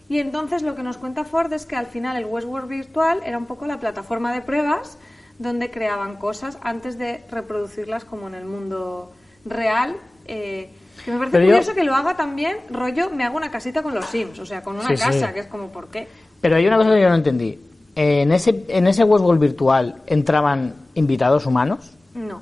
Y entonces lo que nos cuenta Ford es que al final el Westworld virtual era un poco la plataforma de pruebas donde creaban cosas antes de reproducirlas como en el mundo real. Eh, que me parece curioso que lo haga también, rollo, me hago una casita con los Sims, o sea, con una casa, que es como, ¿por qué? Pero hay una cosa que yo no entendí. ¿En ese, en ese Westworld virtual entraban invitados humanos? No.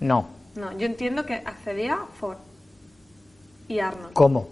No. No, yo entiendo que accedía Ford y Arnold. ¿Cómo?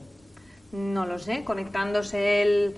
No lo sé, conectándose el,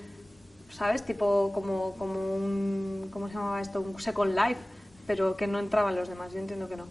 ¿sabes? Tipo como, como un, ¿cómo se llamaba esto? Un Second Life, pero que no entraban los demás, yo entiendo que no.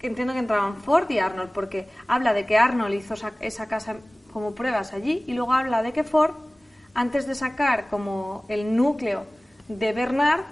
Entiendo que entraban Ford y Arnold, porque habla de que Arnold hizo esa casa como pruebas allí y luego habla de que Ford, antes de sacar como el núcleo de Bernard,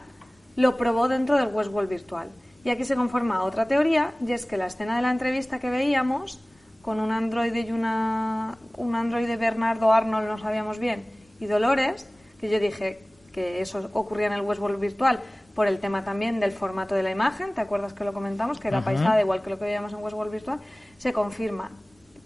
lo probó dentro del Westworld virtual. Y aquí se conforma otra teoría, y es que la escena de la entrevista que veíamos con un androide y una un androide Bernardo Arnold no sabíamos bien y Dolores que yo dije que eso ocurría en el Westworld virtual por el tema también del formato de la imagen, ¿te acuerdas que lo comentamos? Que era paisada igual que lo que veíamos en Westworld virtual, se confirma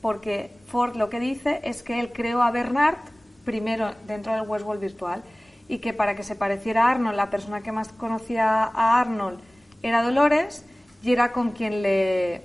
porque Ford lo que dice es que él creó a Bernard primero dentro del Westworld virtual y que para que se pareciera a Arnold, la persona que más conocía a Arnold era Dolores y era con quien le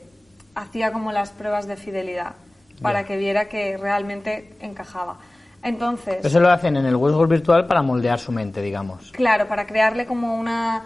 hacía como las pruebas de fidelidad para que viera que realmente encajaba. Entonces. Eso lo hacen en el Westworld virtual para moldear su mente, digamos. Claro, para crearle como una.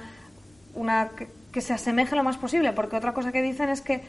una que, se asemeje lo más posible, porque otra cosa que dicen es que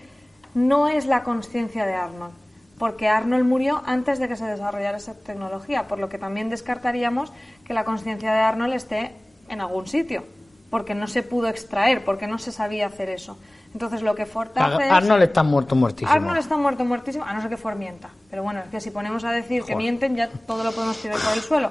no es la conciencia de Arnold, porque Arnold murió antes de que se desarrollara esa tecnología, por lo que también descartaríamos que la conciencia de Arnold esté en algún sitio, porque no se pudo extraer, porque no se sabía hacer eso. Entonces lo que Ford hace Arnold está muerto muertísimo. Arnold está muerto muertísimo, a no ser que Ford mienta. Pero bueno, es que si ponemos a decir que mienten, ya todo lo podemos tirar por el suelo.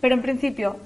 Pero en principio,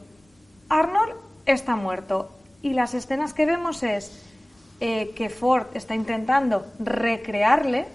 Arnold está muerto. Y las escenas que vemos es eh, que Ford está intentando recrearle,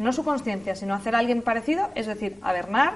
no su conciencia, sino hacer a alguien parecido, es decir, a Bernard.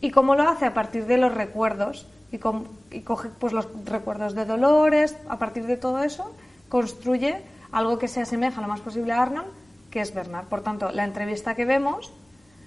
Y cómo lo hace a partir de los recuerdos. Y, coge pues, los recuerdos de Dolores, a partir de todo eso, construye algo que se asemeja lo más posible a Arnold, que es Bernard. Por tanto, la entrevista que vemos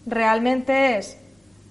realmente es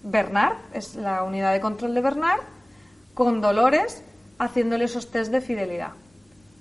Bernard, es la unidad de control de Bernard, con Dolores haciéndole esos test de fidelidad.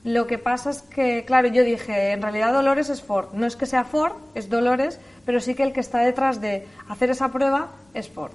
Lo que pasa es que, claro, yo dije, en realidad Dolores es Ford. No es que sea Ford, es Dolores, pero sí que el que está detrás de hacer esa prueba es Ford.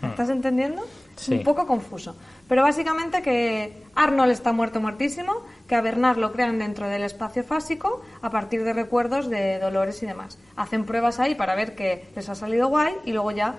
Hmm. estás entendiendo? Es Sí. un poco confuso. Pero básicamente que Arnold está muerto muertísimo, que a Bernard lo crean dentro del espacio fásico a partir de recuerdos de Dolores y demás. Hacen pruebas ahí para ver que les ha salido guay y luego ya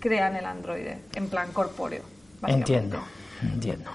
crean el androide en plan corpóreo. Entiendo, entiendo.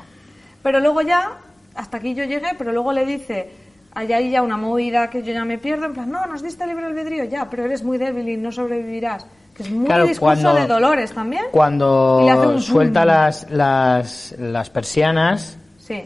Pero luego ya, hasta aquí yo llegué, pero luego le dice, hay ahí ya una movida que yo ya me pierdo, en plan, no, nos diste libre albedrío ya, pero eres muy débil y no sobrevivirás. Que es muy Claro, discurso cuando- de Dolores también. Cuando suelta las, las, las persianas, Sí.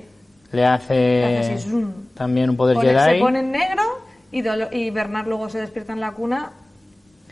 le hace Le hace así, también un poder Pone- se Jedi. pone en negro y, Dolo- y Bernard luego se despierta en la cuna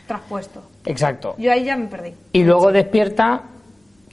traspuesto. Exacto. Yo ahí ya me perdí. Y luego despierta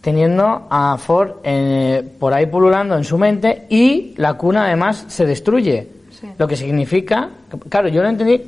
teniendo a Ford eh, por ahí pululando en su mente y la cuna además se destruye. Sí. Lo que significa, claro, yo lo entendí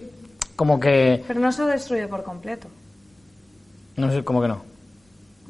como que, Pero no se destruye por completo. no sé, como que no.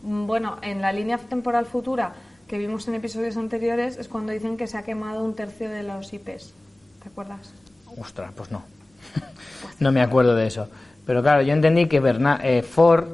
Mm, Bueno, en la línea temporal futura que vimos en episodios anteriores es cuando dicen que se ha quemado un tercio de los IPs. ¿Te acuerdas? Ostras, pues no. no me acuerdo de eso. Pero claro, yo entendí que Berna- eh, Ford,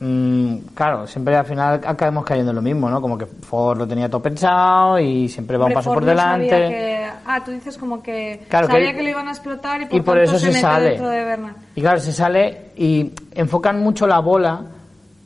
mm, claro, siempre al final acabamos cayendo en lo mismo, ¿no? Como que Ford lo tenía todo pensado y siempre va un paso Ford por no sabía delante. que- Ah, tú dices como que Claro, sabía que, lo iban a explotar y por, y por tanto eso se, mete sale. dentro de Bernard. Y claro, se sale y enfocan mucho la bola,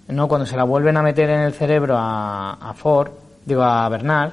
¿no? Cuando se la vuelven a meter en el cerebro a, a Ford, digo a Bernard,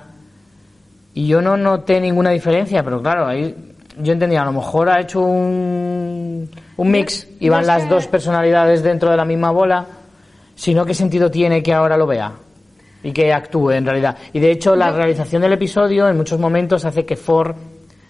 y yo no noté ninguna diferencia, pero claro, ahí yo entendía, a lo mejor ha hecho un, un mix y van las dos personalidades dentro de la misma bola, sino qué sentido tiene que ahora lo vea y que actúe en realidad. Y de hecho, la realización del episodio en muchos momentos hace que Ford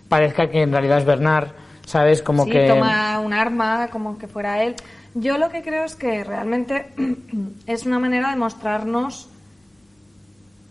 parezca que en realidad es Bernard, ¿sabes? Como sí, que toma un arma como que fuera él. Yo lo que creo es que realmente es una manera de mostrarnos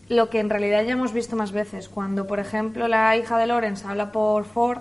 lo que en realidad ya hemos visto más veces. Cuando, por ejemplo, la hija de Lawrence habla por Ford,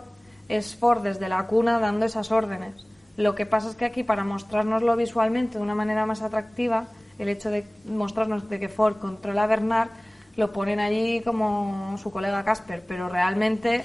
es Ford desde la cuna dando esas órdenes. Lo que pasa es que aquí, para mostrárnoslo visualmente de una manera más atractiva, el hecho de mostrarnos de que Ford controla a Bernard, lo ponen allí como su colega Casper, pero realmente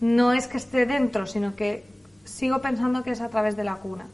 no es que esté dentro, sino que sigo pensando que es a través de la cuna.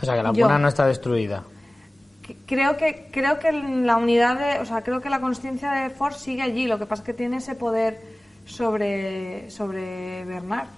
O sea, que la Yo. cuna no está destruida. Creo que creo que la unidad de, o sea, creo que la conciencia de Ford sigue allí. Lo que pasa es que tiene ese poder sobre sobre Bernard.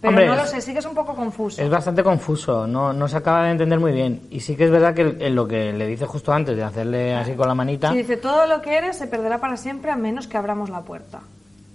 Pero Hombre, no lo sé, sí que es un poco confuso. Es bastante confuso, no, no se acaba de entender muy bien. Y sí que es verdad que en lo que le dice justo antes de hacerle así con la manita, Si dice todo lo que eres se perderá para siempre a menos que abramos la puerta.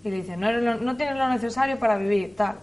Y le dice no eres lo- no tienes lo necesario para vivir, tal.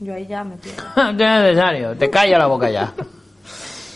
Yo ahí ya me pierdo. no es necesario, te calla la boca ya.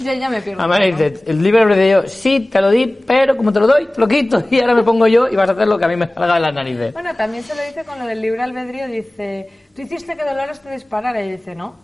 Yo ahí ya me pierdo. Además dice, el libre albedrío, sí, te lo di, pero como te lo doy, te lo quito y ahora me pongo yo y vas a hacer lo que a mí me salga de las narices. Bueno, también se lo dice con lo del libre albedrío. Dice, tú hiciste que Dolores te disparara. Y dice, no.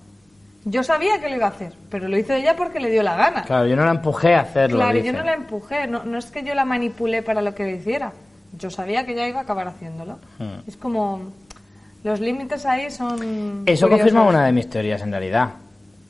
Yo sabía que lo iba a hacer, pero lo hizo ella porque le dio la gana. Claro, yo no la empujé a hacerlo. Claro, dice. yo no la empujé. No, no es que yo la manipulé para lo que lo hiciera. Yo sabía que ella iba a acabar haciéndolo. Hmm. Es como... Los límites ahí son... Eso curiosos. confirma una de mis teorías en realidad.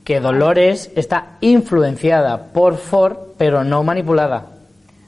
Que Dolores está influenciada por Ford, pero no manipulada.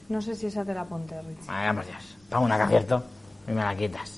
No sé si esa te la apunté, Rich. Vaya por Dios, una que acierto y me la quitas.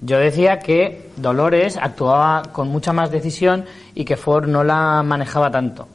Yo decía que Dolores actuaba con mucha más decisión y que Ford no la manejaba tanto.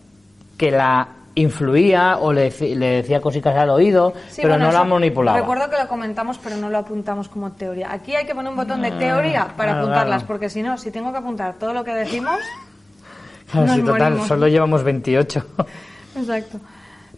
Que la influía o le, le decía cositas al oído, Sí, pero bueno, no la manipulaba. Recuerdo que lo comentamos, pero no lo apuntamos como teoría. Aquí hay que poner un botón de teoría para Ah, claro, apuntarlas, claro. porque si no, si tengo que apuntar todo lo que decimos... Claro, nos sí, total, morimos. solo llevamos 28. Exacto.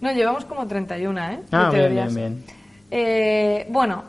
No, llevamos como 31, ¿eh? Ah, bien, bien, bien. Eh, bueno,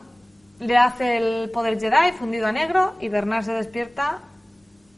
le hace el poder Jedi fundido a negro y Bernard se despierta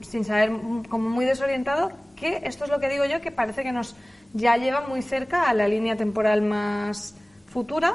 sin saber, mm, como muy desorientado, que esto es lo que digo yo, que parece que nos ya lleva muy cerca a la línea temporal más futura,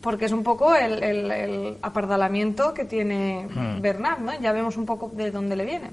porque es un poco el, el- el apardalamiento que tiene Hmm. Bernard, ¿no? Ya vemos un poco de dónde le viene.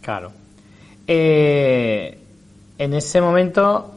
Claro. Eh, en ese momento,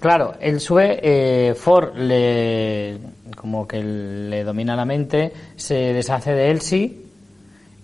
claro, él sube, eh, Ford le, como que le domina la mente, se deshace de Elsie,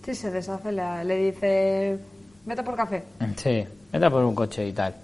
Sí, se deshace, la- le dice, vete por café. sí, vete por un coche y tal,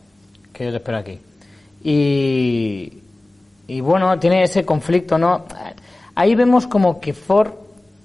que yo te espero aquí. Y, y bueno, tiene ese conflicto, ¿no? Ahí vemos como que Ford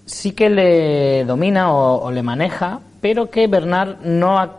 sí que le domina o, o le maneja, pero que Bernard no ac-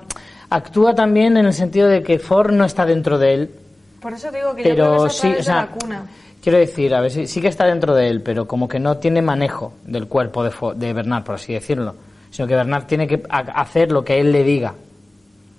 actúa también en el sentido de que Ford no está dentro de él Por eso digo que yo creo pero que es a sí, través o sea, de la cuna. Quiero decir, a ver, sí, sí que está dentro de él, pero como que no tiene manejo del cuerpo de, Fo- de Bernard, por así decirlo, sino que Bernard tiene que ha- hacer lo que él le diga.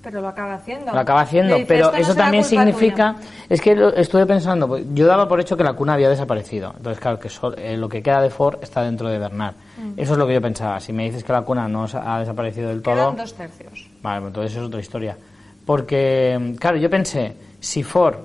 Pero lo acaba haciendo. Lo acaba haciendo, dice, pero "Esto no eso también significa, tuya". es que lo- estuve pensando, pues, yo daba por hecho que la cuna había desaparecido, entonces claro, que so- eh, lo que queda de Ford está dentro de Bernard. Mm. Eso es lo que yo pensaba, si me dices que la cuna no ha desaparecido del todo, Quedan dos tercios. vale, pues entonces es otra historia. Porque, claro, yo pensé, si Ford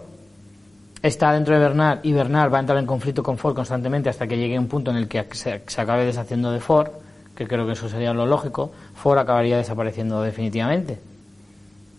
está dentro de Bernard y Bernard va a entrar en conflicto con Ford constantemente hasta que llegue un punto en el que se, se acabe deshaciendo de Ford, que creo que eso sería lo lógico, Ford acabaría desapareciendo definitivamente.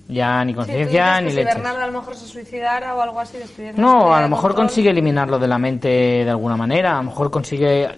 Ya ni Sí, conciencia dices ni leches. Si Bernardo a lo mejor se suicidara o algo así, No, a lo mejor control. consigue eliminarlo de la mente de alguna manera, a lo mejor consigue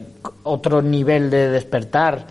otro nivel de despertar,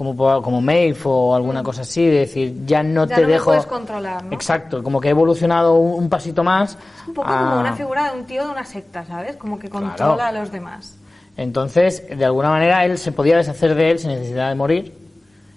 como, como Maeve o alguna cosa así, de decir, ya no Mm. Ya te no dejo... puedes controlar, ¿no? Exacto, como que ha evolucionado un, un pasito más. Es un poco a- como una figura de un tío de una secta, ¿sabes? Como que controla Claro. a los demás. Entonces, de alguna manera, él se podía deshacer de él sin necesidad de morir.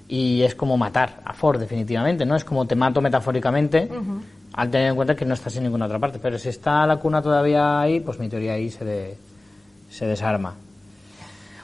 Y es como matar a Ford, definitivamente, ¿no? Es como te mato metafóricamente, al tener en cuenta que no estás en ninguna otra parte. Pero si está la cuna todavía ahí, pues mi teoría ahí se, de- se desarma.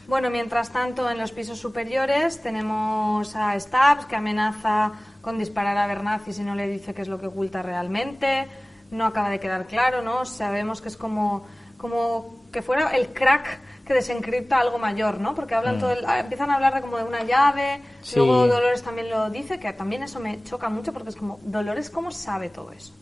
Bueno, mientras tanto, en los pisos superiores tenemos a Stubbs que amenaza con disparar a Bernazzi si no le dice qué es lo que oculta realmente. No acaba de quedar claro, ¿no? Sabemos que es como, como que fuera el crack que desencripta algo mayor, ¿no? Porque hablan todo el- ah, empiezan a hablar de como de una llave, Sí. luego Dolores también lo dice, que también eso me choca mucho porque es como, Dolores, ¿cómo sabe todo eso?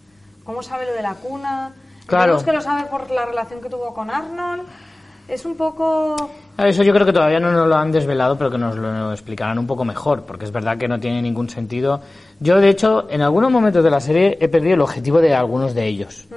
¿Cómo sabe lo de la cuna? Claro. Que lo sabe por la relación que tuvo con Arnold. Es un poco... Eso yo creo que todavía no nos lo han desvelado, pero que nos lo explicarán un poco mejor, porque es verdad que no tiene ningún sentido. Yo, de hecho, en algunos momentos de la serie he perdido el objetivo de algunos de ellos.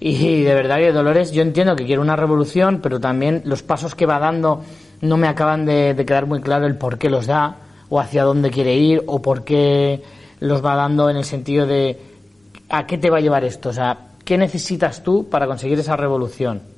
Y de verdad que Dolores, yo entiendo que quiere una revolución, pero también los pasos que va dando no me acaban de, de quedar muy claro el por qué los da, o hacia dónde quiere ir, o por qué los va dando en el sentido de a qué te va a llevar esto. O sea, ¿qué necesitas tú para conseguir esa revolución?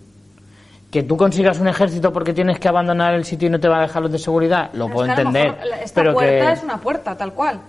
Que tú consigas un ejército porque tienes que abandonar el sitio y no te va a dejar los de seguridad, lo puedo que entender. mejor esta pero puerta que... es una puerta, tal cual.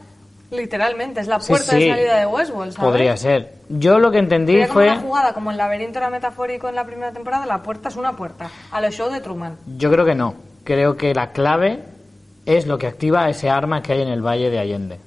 Literalmente, es la puerta sí, de salida de Westworld, ¿sabes? Podría ser. Yo lo que entendí Sería como fue... una jugada, como el laberinto era metafórico en la primera temporada, la puerta es una puerta. A los show de Truman. Yo creo que no. Creo que la clave es lo que activa ese arma que hay en el Valle de Allende.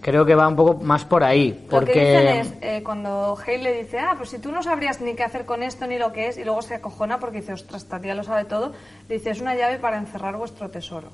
Creo que va un poco más por ahí, Lo que dicen porque es, eh, cuando Hale le dice, ah, pues si tú no sabrías ni qué hacer con esto ni lo que es, y luego se acojona porque dice, ostras, esta tía lo sabe todo, le dice, es una llave para encerrar vuestro tesoro.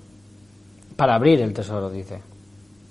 para abrir el tesoro, dice.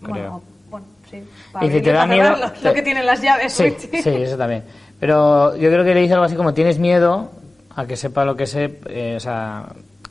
Creo. Bueno, bueno, sí. Y Para abrir ¿te da miedo? Lo que tienen las llaves. Sí, sí, eso también. Pero yo creo que le dice algo así como, tienes miedo a que sepa lo que sé, eh, o sea,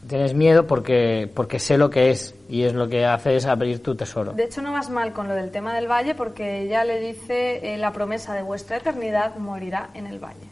tienes miedo porque, porque sé lo que es, y es lo que hace es abrir tu tesoro. De hecho, no vas mal con lo del tema del valle porque ella le dice eh, la promesa de vuestra eternidad morirá en el valle.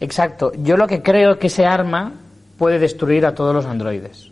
Exacto. Yo lo que creo es que ese arma puede destruir a todos los androides.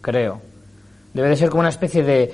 Creo. Debe de ser como una especie de,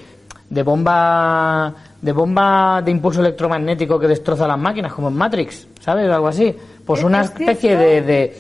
de bomba de bomba de impulso electromagnético que destroza las máquinas, como en Matrix, ¿sabes? Algo así. Pues Es- una es especie de,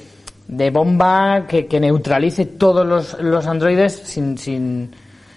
de bomba que, que neutralice todos los, los androides sin, sin,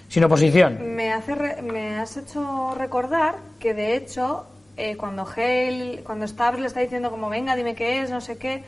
sin oposición. Me, hace re- me has hecho recordar que, de hecho, eh, cuando Hale, cuando Stubbs le está diciendo como, venga, dime qué es, no sé qué,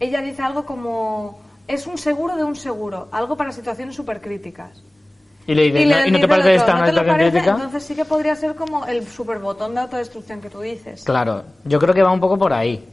ella dice algo como, es un seguro de un seguro, algo para situaciones súper críticas. Y le dice, ¿no, ¿y dice no te parece esta ¿no una situación crítica? Entonces sí que podría ser como el super botón de autodestrucción que tú dices. Claro, yo creo que va un poco por ahí.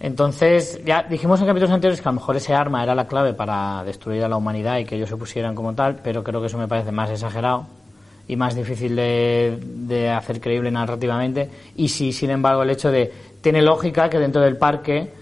Entonces, ya dijimos en capítulos anteriores que a lo mejor ese arma era la clave para destruir a la humanidad y que ellos se pusieran como tal, pero creo que eso me parece más exagerado y más difícil de, de hacer creíble narrativamente. Y si, sin embargo, el hecho de. Tiene lógica que dentro del parque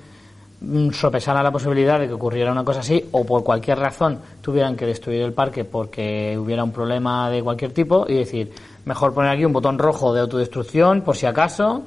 mm, sopesara la posibilidad de que ocurriera una cosa así o por cualquier razón tuvieran que destruir el parque porque hubiera un problema de cualquier tipo y decir, mejor poner aquí un botón rojo de autodestrucción por si acaso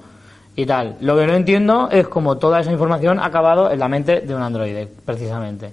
y tal. Lo que no entiendo es cómo toda esa información ha acabado en la mente de un androide, precisamente.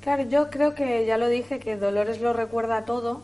Claro, yo creo que ya lo dije, que Dolores lo recuerda todo,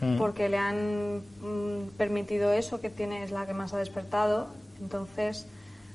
Mm. porque le han mm, permitido eso, que tiene, es la que más ha despertado. Entonces,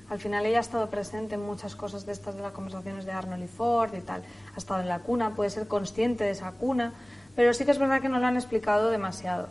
al final ella ha estado presente en muchas cosas de estas de las conversaciones de Arnold y Ford y tal. Ha estado en la cuna, puede ser consciente de esa cuna, pero sí que es verdad que no lo han explicado demasiado.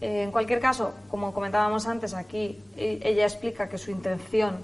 Eh, en cualquier caso, como comentábamos antes aquí, e- ella explica que su intención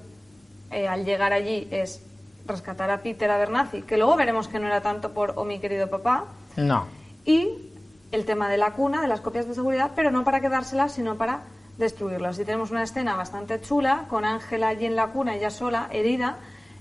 eh, al llegar allí es rescatar a Peter Abernathy, que luego veremos que no era tanto por oh mi querido papá, No. y el tema de la cuna, de las copias de seguridad, pero no para quedárselas, sino para destruirlas. Y tenemos una escena bastante chula con Ángela allí en la cuna, ella sola, herida,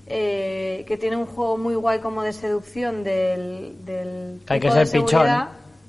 eh, que tiene un juego muy guay como de seducción del, del Hay que de ser pichón.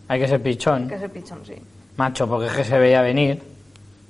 Hay que ser pichón. Que es el pichón, sí. Macho, porque es que se veía venir.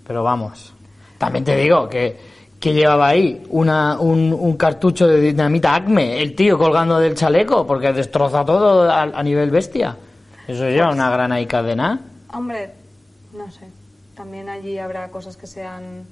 Pero vamos. También te digo que, que llevaba ahí una, un, un cartucho de dinamita Acme, el tío colgando del chaleco, porque destroza todo a, a nivel bestia. Eso lleva una gran y cadena. Hombre, no sé. También allí habrá cosas que sean.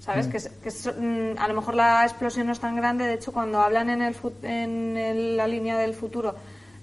¿Sabes? Que, se- que son- mm, a lo mejor la explosión no es tan grande. De hecho, cuando hablan en, el, en el- la línea del futuro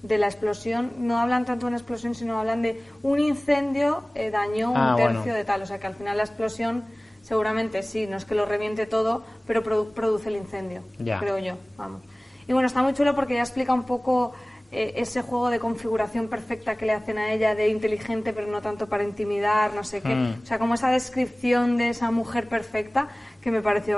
de la explosión, no hablan tanto de una explosión, sino hablan de un incendio eh, dañó un Ah, tercio bueno. de tal. O sea que al final la explosión, seguramente sí, no es que lo reviente todo, pero produ- produce el incendio. Ya. Creo yo, vamos. Y bueno, está muy chulo porque ya explica un poco eh, ese juego de configuración perfecta que le hacen a ella, de inteligente pero no tanto para intimidar, no sé qué. Mm. O sea, como esa descripción de esa mujer perfecta que me pareció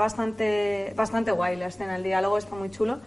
bastante, bastante guay la escena, el diálogo está muy chulo.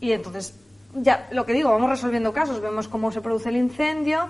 Y entonces, ya, lo que digo, vamos resolviendo casos, vemos cómo se produce el incendio,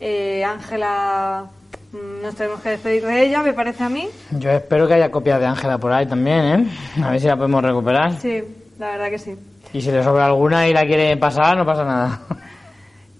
eh, Ángela, mm, nos tenemos que despedir de ella, me parece a mí. Yo espero que haya copias de Ángela por ahí también, ¿eh? A ver si la podemos recuperar. Sí, la verdad que sí. Y si le sobra alguna y la quiere pasar, no pasa nada.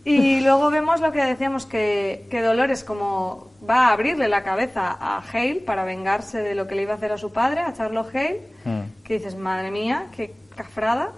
Y luego vemos lo que decíamos, que, que Dolores como va a abrirle la cabeza a Hale para vengarse de lo que le iba a hacer a su padre, a Charlotte Hale, Mm. que dices, madre mía, qué cafrada.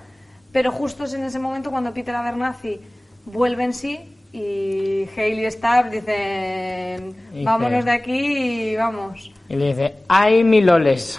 Pero justo es en ese momento cuando Peter Abernathy vuelve en sí y Hale y Stab dicen, Dice- vámonos de aquí y vamos. Y le dice, ¡ay, mi loles!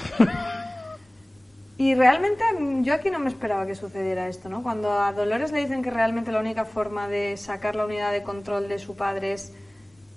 Y realmente yo aquí no me esperaba que sucediera esto, ¿no? Cuando a Dolores le dicen que realmente la única forma de sacar la unidad de control de su padre es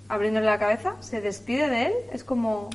abriéndole la cabeza, se despide de él, es como...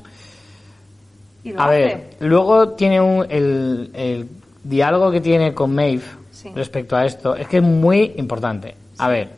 Y lo A hace. ver, luego tiene un, el, el diálogo que tiene con Maeve Sí. respecto a esto, es que es muy importante. A ver,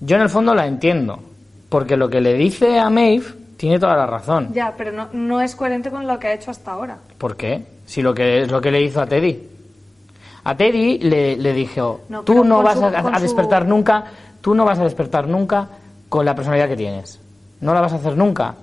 yo en el fondo la entiendo, porque lo que le dice a Maeve tiene toda la razón. Ya, pero no, no es coherente con lo que ha hecho hasta ahora. ¿Por qué? Si lo que es lo que le hizo a Teddy. A Teddy le, le dijo, No, tú no vas su- a, su- despertar nunca, tú no vas a despertar nunca con la personalidad que tienes. No la vas a hacer nunca.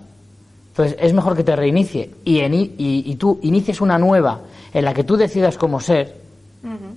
Entonces es mejor que te reinicie y, eni- y, y tú inicies una nueva en la que tú decidas cómo ser,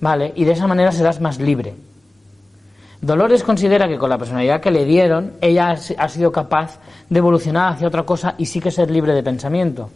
¿vale? Y de esa manera serás más libre. Dolores considera que con la personalidad que le dieron, ella ha si- ha sido capaz de evolucionar hacia otra cosa y sí que ser libre de pensamiento.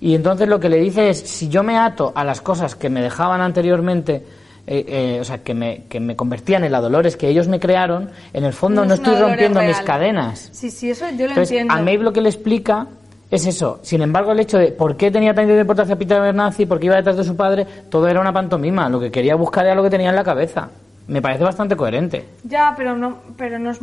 Y entonces lo que le dice es, si yo me ato a las cosas que me dejaban anteriormente, eh, eh, o sea, que me, que me convertían en la Dolores que ellos me crearon, en el fondo no, es estoy rompiendo mis cadenas. Sí, sí, eso yo lo Entonces, entiendo. a Maeve lo que le explica es eso. Sin embargo, el hecho de por qué tenía tanta importancia Peter Abernathy, por qué iba detrás de su padre, todo era una pantomima. Lo que quería buscar era lo que tenía en la cabeza. Me parece bastante coherente. Ya, pero no, pero no es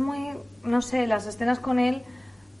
muy, no sé, las escenas con él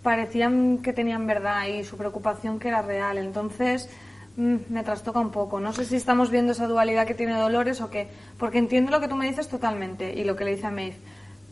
parecían que tenían verdad y su preocupación que era real. Entonces mm, me trastoca un poco. No sé si estamos viendo esa dualidad que tiene Dolores o qué, porque entiendo lo que tú me dices totalmente y lo que le dice a Maeve,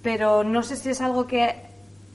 pero no sé si es algo que,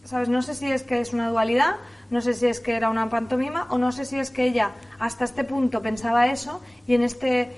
sabes, no sé si es que es una dualidad, no sé si es que era una pantomima o no sé si es que ella hasta este punto pensaba eso y en este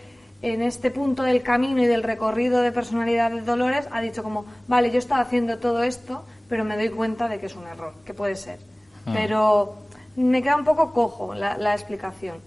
en este punto del camino y del recorrido de personalidad de Dolores ha dicho como, vale, yo estaba haciendo todo esto, pero me doy cuenta de que es un error, que puede ser. Pero me queda un poco cojo la, la explicación.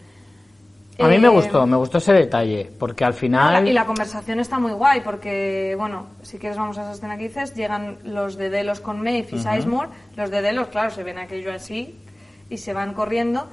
A mí me Eh, gustó, me gustó ese detalle, porque al final... y la conversación está muy guay porque, bueno, si quieres vamos a esa escena que dices, llegan los de Delos con Maeve y Sizemore, los de Delos, claro, se ven aquello así y se van corriendo,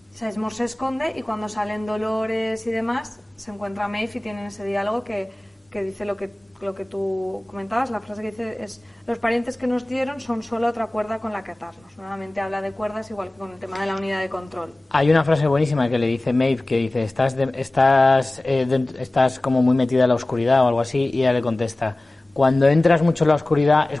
Sizemore se esconde y cuando salen Dolores y demás, se encuentra Maeve y tienen ese diálogo que, que dice lo que, lo que tú comentabas, la frase que dice es, los parientes que nos dieron son solo otra cuerda con la que atarnos. Nuevamente habla de cuerdas igual que con el tema de la unidad de control. Hay una frase buenísima que le dice Maeve, que dice, estás, de- estás, eh, estás como muy metida en la oscuridad o algo así, y ella le contesta, cuando entras mucho en la oscuridad es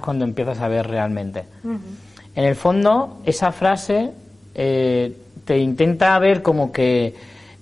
cuando empiezas a ver realmente. En el fondo, esa frase eh, te intenta ver como que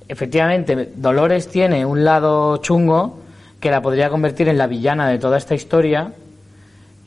efectivamente Dolores tiene un lado chungo que la podría convertir en la villana de toda esta historia,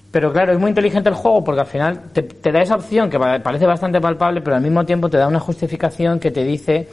pero claro, es muy inteligente el juego porque al final te, da esa opción que pa- parece bastante palpable, pero al mismo tiempo te da una justificación que te dice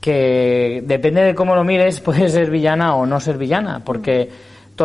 que depende de cómo lo mires, puede ser villana o no ser villana, porque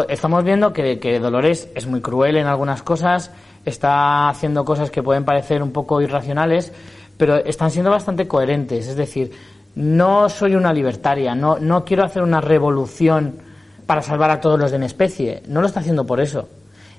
estamos viendo que, que Dolores es muy cruel en algunas cosas, está haciendo cosas que pueden parecer un poco irracionales, pero están siendo bastante coherentes. Es decir, no soy una libertaria, no, no quiero hacer una revolución para salvar a todos los de mi especie. No lo está haciendo por eso.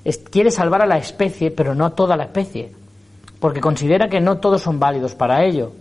Es- quiere salvar a la especie, pero no a toda la especie. Porque considera que no todos son válidos para ello.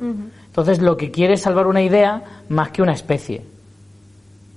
Entonces lo que quiere es salvar una idea más que una especie.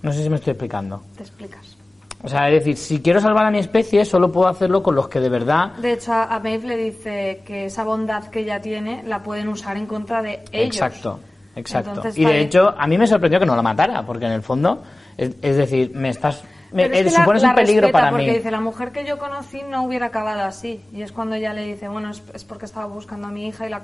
No sé si me estoy explicando. Te explicas. O sea, es decir, si quiero salvar a mi especie, solo puedo hacerlo con los que de verdad De hecho, a Maeve le dice que esa bondad que ella tiene la pueden usar en contra de ellos. Exacto, exacto. Entonces, y de hecho, a mí me sorprendió que no la matara, porque en el fondo, es, es decir, me estás. Me, es que supones la un peligro para porque mí. dice, la mujer que yo conocí no hubiera acabado así. Y es cuando ella le dice, bueno, es, es porque estaba buscando a mi hija y la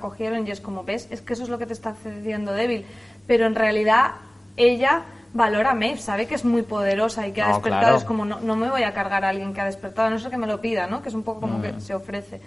cogieron. Y es como, ves, es que eso es lo que te está haciendo débil. Pero en realidad, ella valora a Maeve, sabe que es muy poderosa y que ha despertado. claro. Es como, no, no me voy a cargar a alguien que ha despertado, a no ser que me lo pida, ¿no? Que es un poco como Mm. que se ofrece.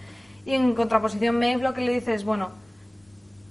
Y en contraposición, Maeve lo que le dice es, bueno,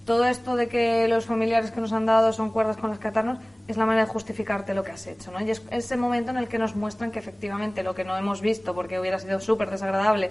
todo esto de que los familiares que nos han dado son cuerdas con las que atarnos es la manera de justificarte lo que has hecho, ¿no? Y es ese momento en el que nos muestran que efectivamente lo que no hemos visto, porque hubiera sido súper desagradable,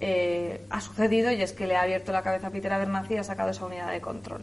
eh, ha sucedido y es que le ha abierto la cabeza a Peter Abernathy y ha sacado esa unidad de control.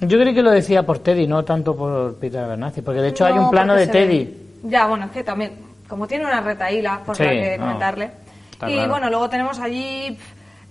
Yo creo que lo decía por Teddy, no tanto por Peter Abernathy, porque de hecho hay un plano de ve- Teddy. Ya, bueno, es que también, como tiene una retaíla, pues Sí, hay que no, comentarle. y claro. bueno, luego tenemos allí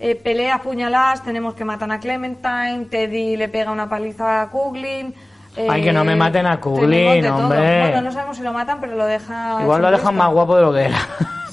eh, peleas, puñaladas, tenemos que matan a Clementine, Teddy le pega una paliza a Kuglin. eh, Ay, que no me maten a Kuglin, hombre. Bueno, no sabemos si lo matan, pero lo deja. Igual lo dejan más guapo de lo que era.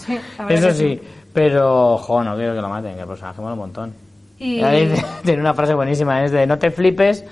Sí, Eso sí, pero, jo, no quiero que lo maten, que el personaje mola un montón. Y- Ahí dice- Tiene una frase buenísima, es de no te flipes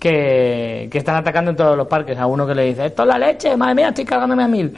que, que están atacando en todos los parques. A uno que le dice, esto es la leche, madre mía, estoy cargándome a mil.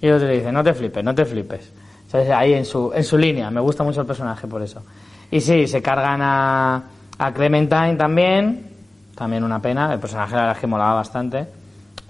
Y otro le dice, no te flipes, no te flipes. Ahí en su, en su línea, me gusta mucho el personaje por eso. Y sí, se cargan a, a Clementine también, también una pena, el personaje la verdad es que molaba bastante.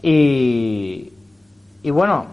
Y, y bueno,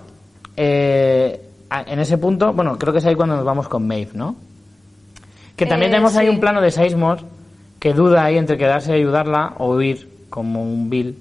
eh, en ese punto, bueno, creo que es ahí cuando nos vamos con Maeve, ¿no? Que también Eh, tenemos ahí un plano de Sizemore que duda ahí entre quedarse y ayudarla o huir como un Bill.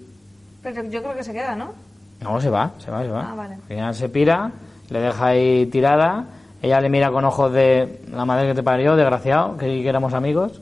Pero yo creo que se queda, ¿no? No, se va, se va, se va. Ah, vale. Al final se pira, le deja ahí tirada, ella le mira con ojos de la madre que te parió, desgraciado, que, que éramos amigos,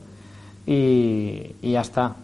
y, y ya está.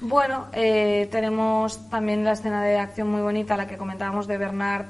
Bueno, eh, tenemos también la escena de acción muy bonita, la que comentábamos de Bernard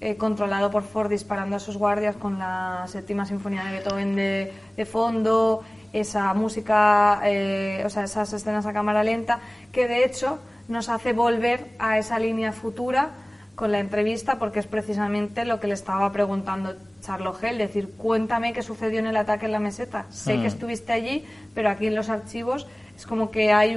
eh, controlado por Ford disparando a sus guardias con la séptima sinfonía de Beethoven de, de fondo, esa música, eh, o sea, esas escenas a cámara lenta, que de hecho nos hace volver a esa línea futura con la entrevista, porque es precisamente lo que le estaba preguntando Charlo Gel, decir, cuéntame qué sucedió en el ataque en la meseta. Sé que estuviste allí, pero aquí en los archivos es como que hay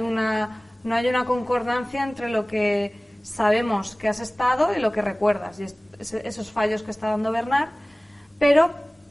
una, no hay una concordancia entre lo que sabemos que has estado y lo que recuerdas, y es- es- esos fallos que está dando Bernard, pero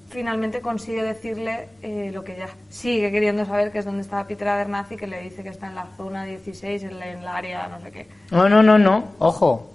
finalmente consigue decirle eh, lo que ya sigue queriendo saber, que es dónde está Peter Abernathy, que le dice que está en la zona 16, en la, en la área no sé qué. No, no, no, no, ojo.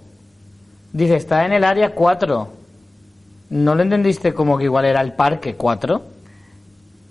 Dice, está en el área 4. ¿No lo entendiste como que igual era el parque 4?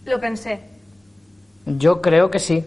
Lo pensé. Yo creo que sí.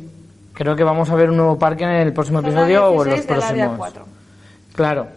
Creo que vamos a ver un nuevo parque en el próximo episodio o en los 16 del área próximos. 4. Claro.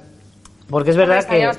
Porque es verdad que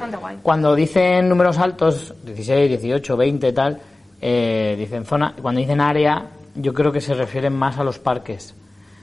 cuando dicen números altos, 16, 18, 20 tal, eh, dicen zona, cuando dicen área, yo creo que se refieren más a los parques.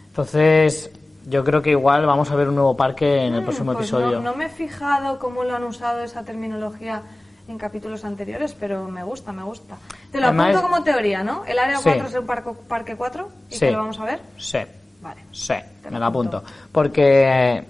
Entonces, yo creo que igual vamos a ver un nuevo parque en el próximo Pues episodio. No, no me he fijado cómo lo han usado esa terminología en capítulos anteriores, pero me gusta, me gusta. Te lo Además- apunto como teoría, ¿no? El área Sí. 4 es el parque, parque 4 y Sí. que lo vamos a ver. Sí, Vale. sí, Te me lo apunto. apunto. Porque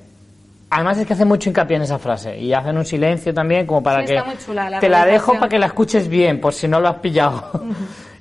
además es que hace mucho hincapié en esa frase y hacen un silencio también como para Sí, que está muy chula la te la dejo para que la escuches bien, por si no lo has pillado.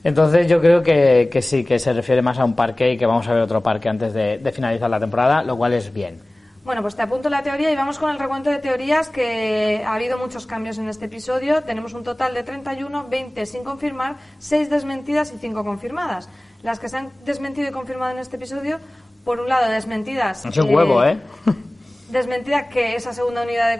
Entonces yo creo que, que sí, que se refiere más a un parque y que vamos a ver otro parque antes de, de finalizar la temporada, lo cual es bien. Bueno, pues te apunto la teoría y vamos con el recuento de teorías que ha habido muchos cambios en este episodio. Tenemos un total de 31, 20 sin confirmar, 6 desmentidas y 5 confirmadas. Las que se han desmentido y confirmado en este episodio, por un lado desmentidas... Ese huevo, ¿eh? Desmentida que esa segunda unidad de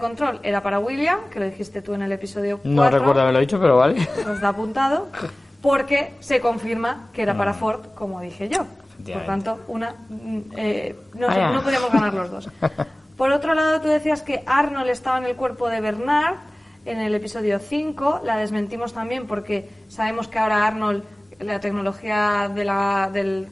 control era para William, que lo dijiste tú en el episodio 4. No recuerdo haberlo dicho, pero vale. Nos da apuntado. Porque se confirma que era para Ford, como dije yo. Por tanto, una. mm, eh, no, Ah, no podíamos ganar los dos. Por otro lado, tú decías que Arnold estaba en el cuerpo de Bernard en el episodio 5. La desmentimos también porque sabemos que ahora Arnold, la tecnología de la, del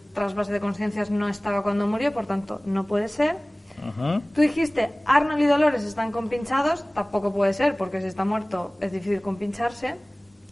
trasvase de conciencias no estaba cuando murió, por tanto, no puede ser. Tú dijiste, Arnold y Dolores están compinchados. Tampoco puede ser porque si está muerto es difícil compincharse.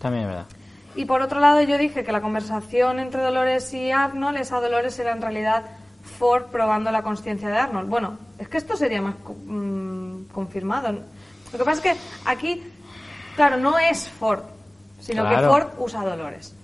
También es verdad. Y por otro lado, yo dije que la conversación entre Dolores y Arnold, esa Dolores era en realidad Ford probando la conciencia de Arnold. Bueno, es que esto sería más mm, confirmado. Lo que pasa es que aquí, claro, no es Ford, sino que. Ford usa Dolores.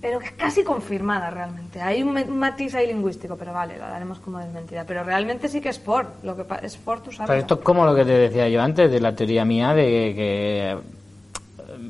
Pero es casi confirmada realmente. Hay un, matiz ahí lingüístico, pero vale, la daremos como desmentida. Pero realmente sí que es Ford. Lo que es Ford usando. Pero esto es como lo que te decía yo antes de la teoría mía de que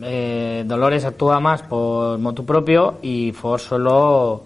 eh, Dolores actúa más por motu propio y Ford solo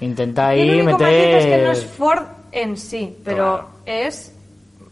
intenta el ahí único meter... matiz es que no es Ford en sí, pero Claro. es...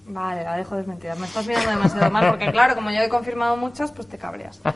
Vale, la dejo desmentida. Me estás mirando demasiado mal porque, claro, como yo he confirmado muchas, pues te cabreas.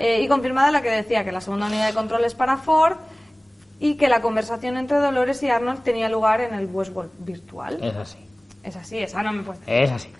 Eh, y confirmada la que decía que la segunda unidad de control es para Ford y que la conversación entre Dolores y Arnold tenía lugar en el Westworld virtual. Es así, Es así, esa no me puedes decir. es así.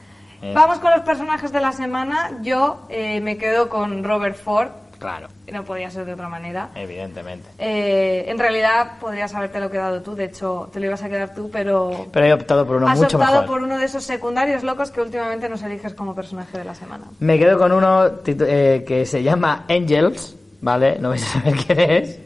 Es Vamos con los personajes de la semana. Yo eh, me quedo con Robert Ford. Claro, No podía ser de otra manera. evidentemente. Eh, en realidad podrías habértelo quedado tú, de hecho te lo ibas a quedar tú, pero Pero he optado por uno has mucho optado mejor. por uno de esos secundarios locos que últimamente nos eliges como personaje de la semana. Me quedo con uno eh, que se llama Angels, ¿vale? No vais a saber quién es,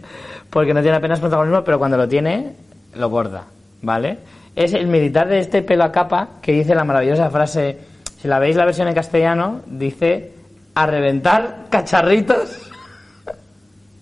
porque no tiene apenas protagonismo, pero cuando lo tiene, lo borda, ¿vale? Es el militar de este pelo a capa que dice la maravillosa frase, si la veis la versión en castellano, dice, a reventar cacharritos.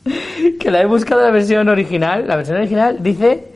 que la he buscado en la versión original. La versión original dice,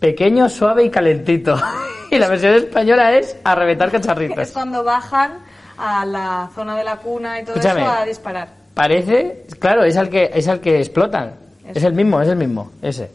pequeño, suave y calentito. y la versión española es, a reventar cacharritos. Es cuando bajan a la zona de la cuna y todo Escúchame. eso a disparar. Parece, claro, es al que es al que explotan. Eso. Es el mismo, es el mismo, ese.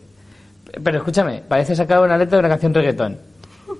Pero escúchame, parece sacado una letra de una canción reggaetón.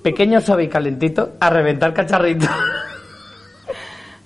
Pequeño, suave y calentito, a reventar cacharrito.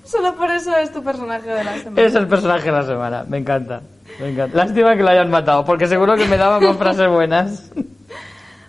Solo por eso es tu personaje de la semana. es el personaje de la semana, me encanta. Me encanta. Lástima que lo hayan matado, porque seguro que me daban más frases buenas.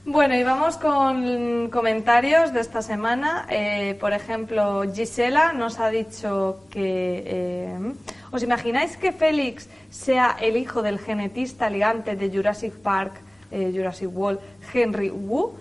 Bueno, y vamos con comentarios de esta semana. Eh, por ejemplo, Gisela nos ha dicho que... eh, ¿Os imagináis que Félix sea el hijo del genetista ligante de Jurassic Park, eh, Jurassic World, Henry Wu?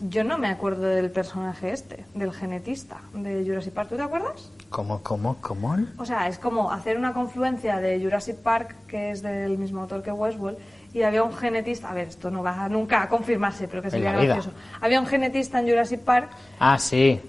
Yo no me acuerdo del personaje este, del genetista de Jurassic Park. ¿Tú te acuerdas? ¿Cómo, cómo, cómo? O sea, es como hacer una confluencia de Jurassic Park, que es del mismo autor que Westworld, y había un genetista, a ver, esto no va nunca a confirmarse, pero que sería gracioso. Había un genetista en Jurassic Park, Ah, sí.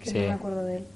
que Sí. no me acuerdo de él.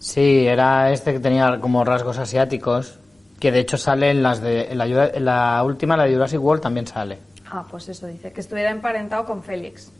Sí, era este que tenía como rasgos asiáticos, que de hecho sale en las de en la, Jura- en la última, la de Jurassic World también sale. Ah, pues eso dice, que estuviera emparentado con Félix,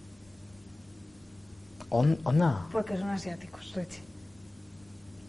On- Onda. porque son asiáticos, Richie.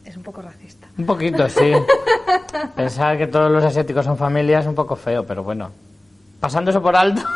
Es un poco racista. Un poquito, sí. Pensar que todos los asiáticos son familias es un poco feo, pero bueno. Pasando eso por alto.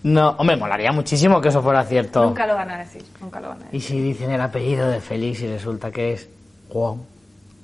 No, hombre, molaría muchísimo que eso fuera cierto. Nunca lo van a decir, nunca lo van a decir. Y si dicen el apellido de Félix y resulta que es Wong,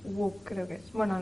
Wu, creo que es. Bueno,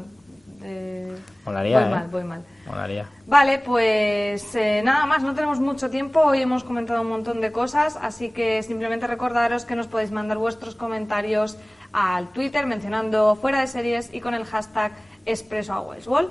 eh, Molaría, voy ¿eh? mal, voy mal. molaría. Vale, pues eh, nada más, no tenemos mucho tiempo, hoy hemos comentado un montón de cosas, así que simplemente recordaros que nos podéis mandar vuestros comentarios al Twitter mencionando fuera de series y con el hashtag Expreso a Westworld.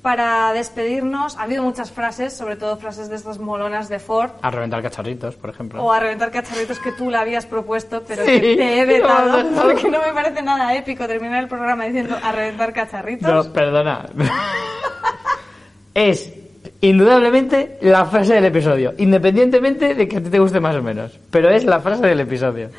Para despedirnos, ha habido muchas frases, sobre todo frases de estas molonas de Ford, A reventar cacharritos, por ejemplo. o a reventar cacharritos que tú la habías propuesto, pero Sí, que te he vetado, no, porque no me parece nada épico terminar el programa diciendo a reventar cacharritos. No, perdona. es indudablemente la frase del episodio, independientemente de que a ti te guste más o menos. Pero es la frase del episodio.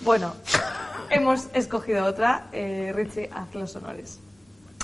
Bueno, hemos escogido otra. Eh, Richie, haz los honores.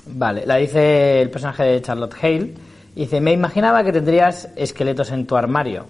Vale, la dice el personaje de Charlotte Hale. Dice, me imaginaba que tendrías esqueletos en tu armario.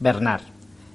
Bernard,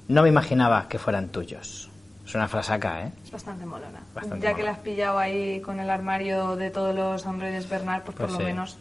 no me imaginaba que fueran tuyos. Es una frase acá, ¿eh? Es bastante molona. Bastante ya que la has pillado ahí con el armario de todos los androides Bernard, pues, Pues por sí. lo menos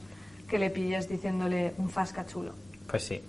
que le pilles diciéndole un fasca chulo. Pues sí.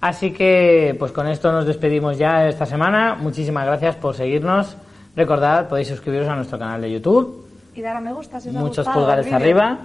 Así que, pues con esto nos despedimos ya esta semana. Muchísimas gracias por seguirnos. Recordad, podéis suscribiros a nuestro canal de YouTube. Y dar a me gusta si os Muchos pulgares arriba.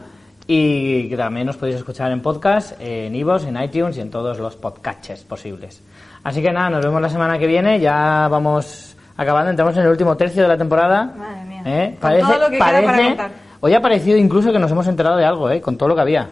Y también nos podéis escuchar en podcast, en Ivos, en iTunes y en todos los podcasts posibles. Así que nada, nos vemos la semana que viene. Ya vamos acabando, entramos en el último tercio de la temporada. Madre mía. ¿Eh? Todo lo que parece, queda para hoy ha parecido incluso que nos hemos enterado de algo, ¿eh? con todo lo que había.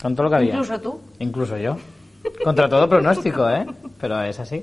Con todo lo que había. Incluso tú. Incluso yo. Contra todo pronóstico, ¿eh? Pero es así.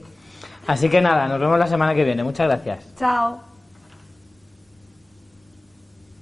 Así que nada, nos vemos la semana que viene. Muchas gracias. Chao.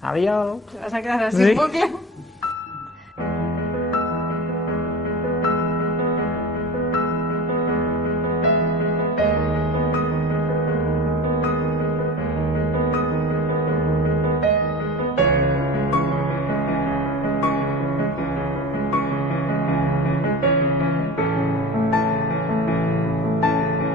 Adiós. ¿Te vas a quedar así ¿Sí? un?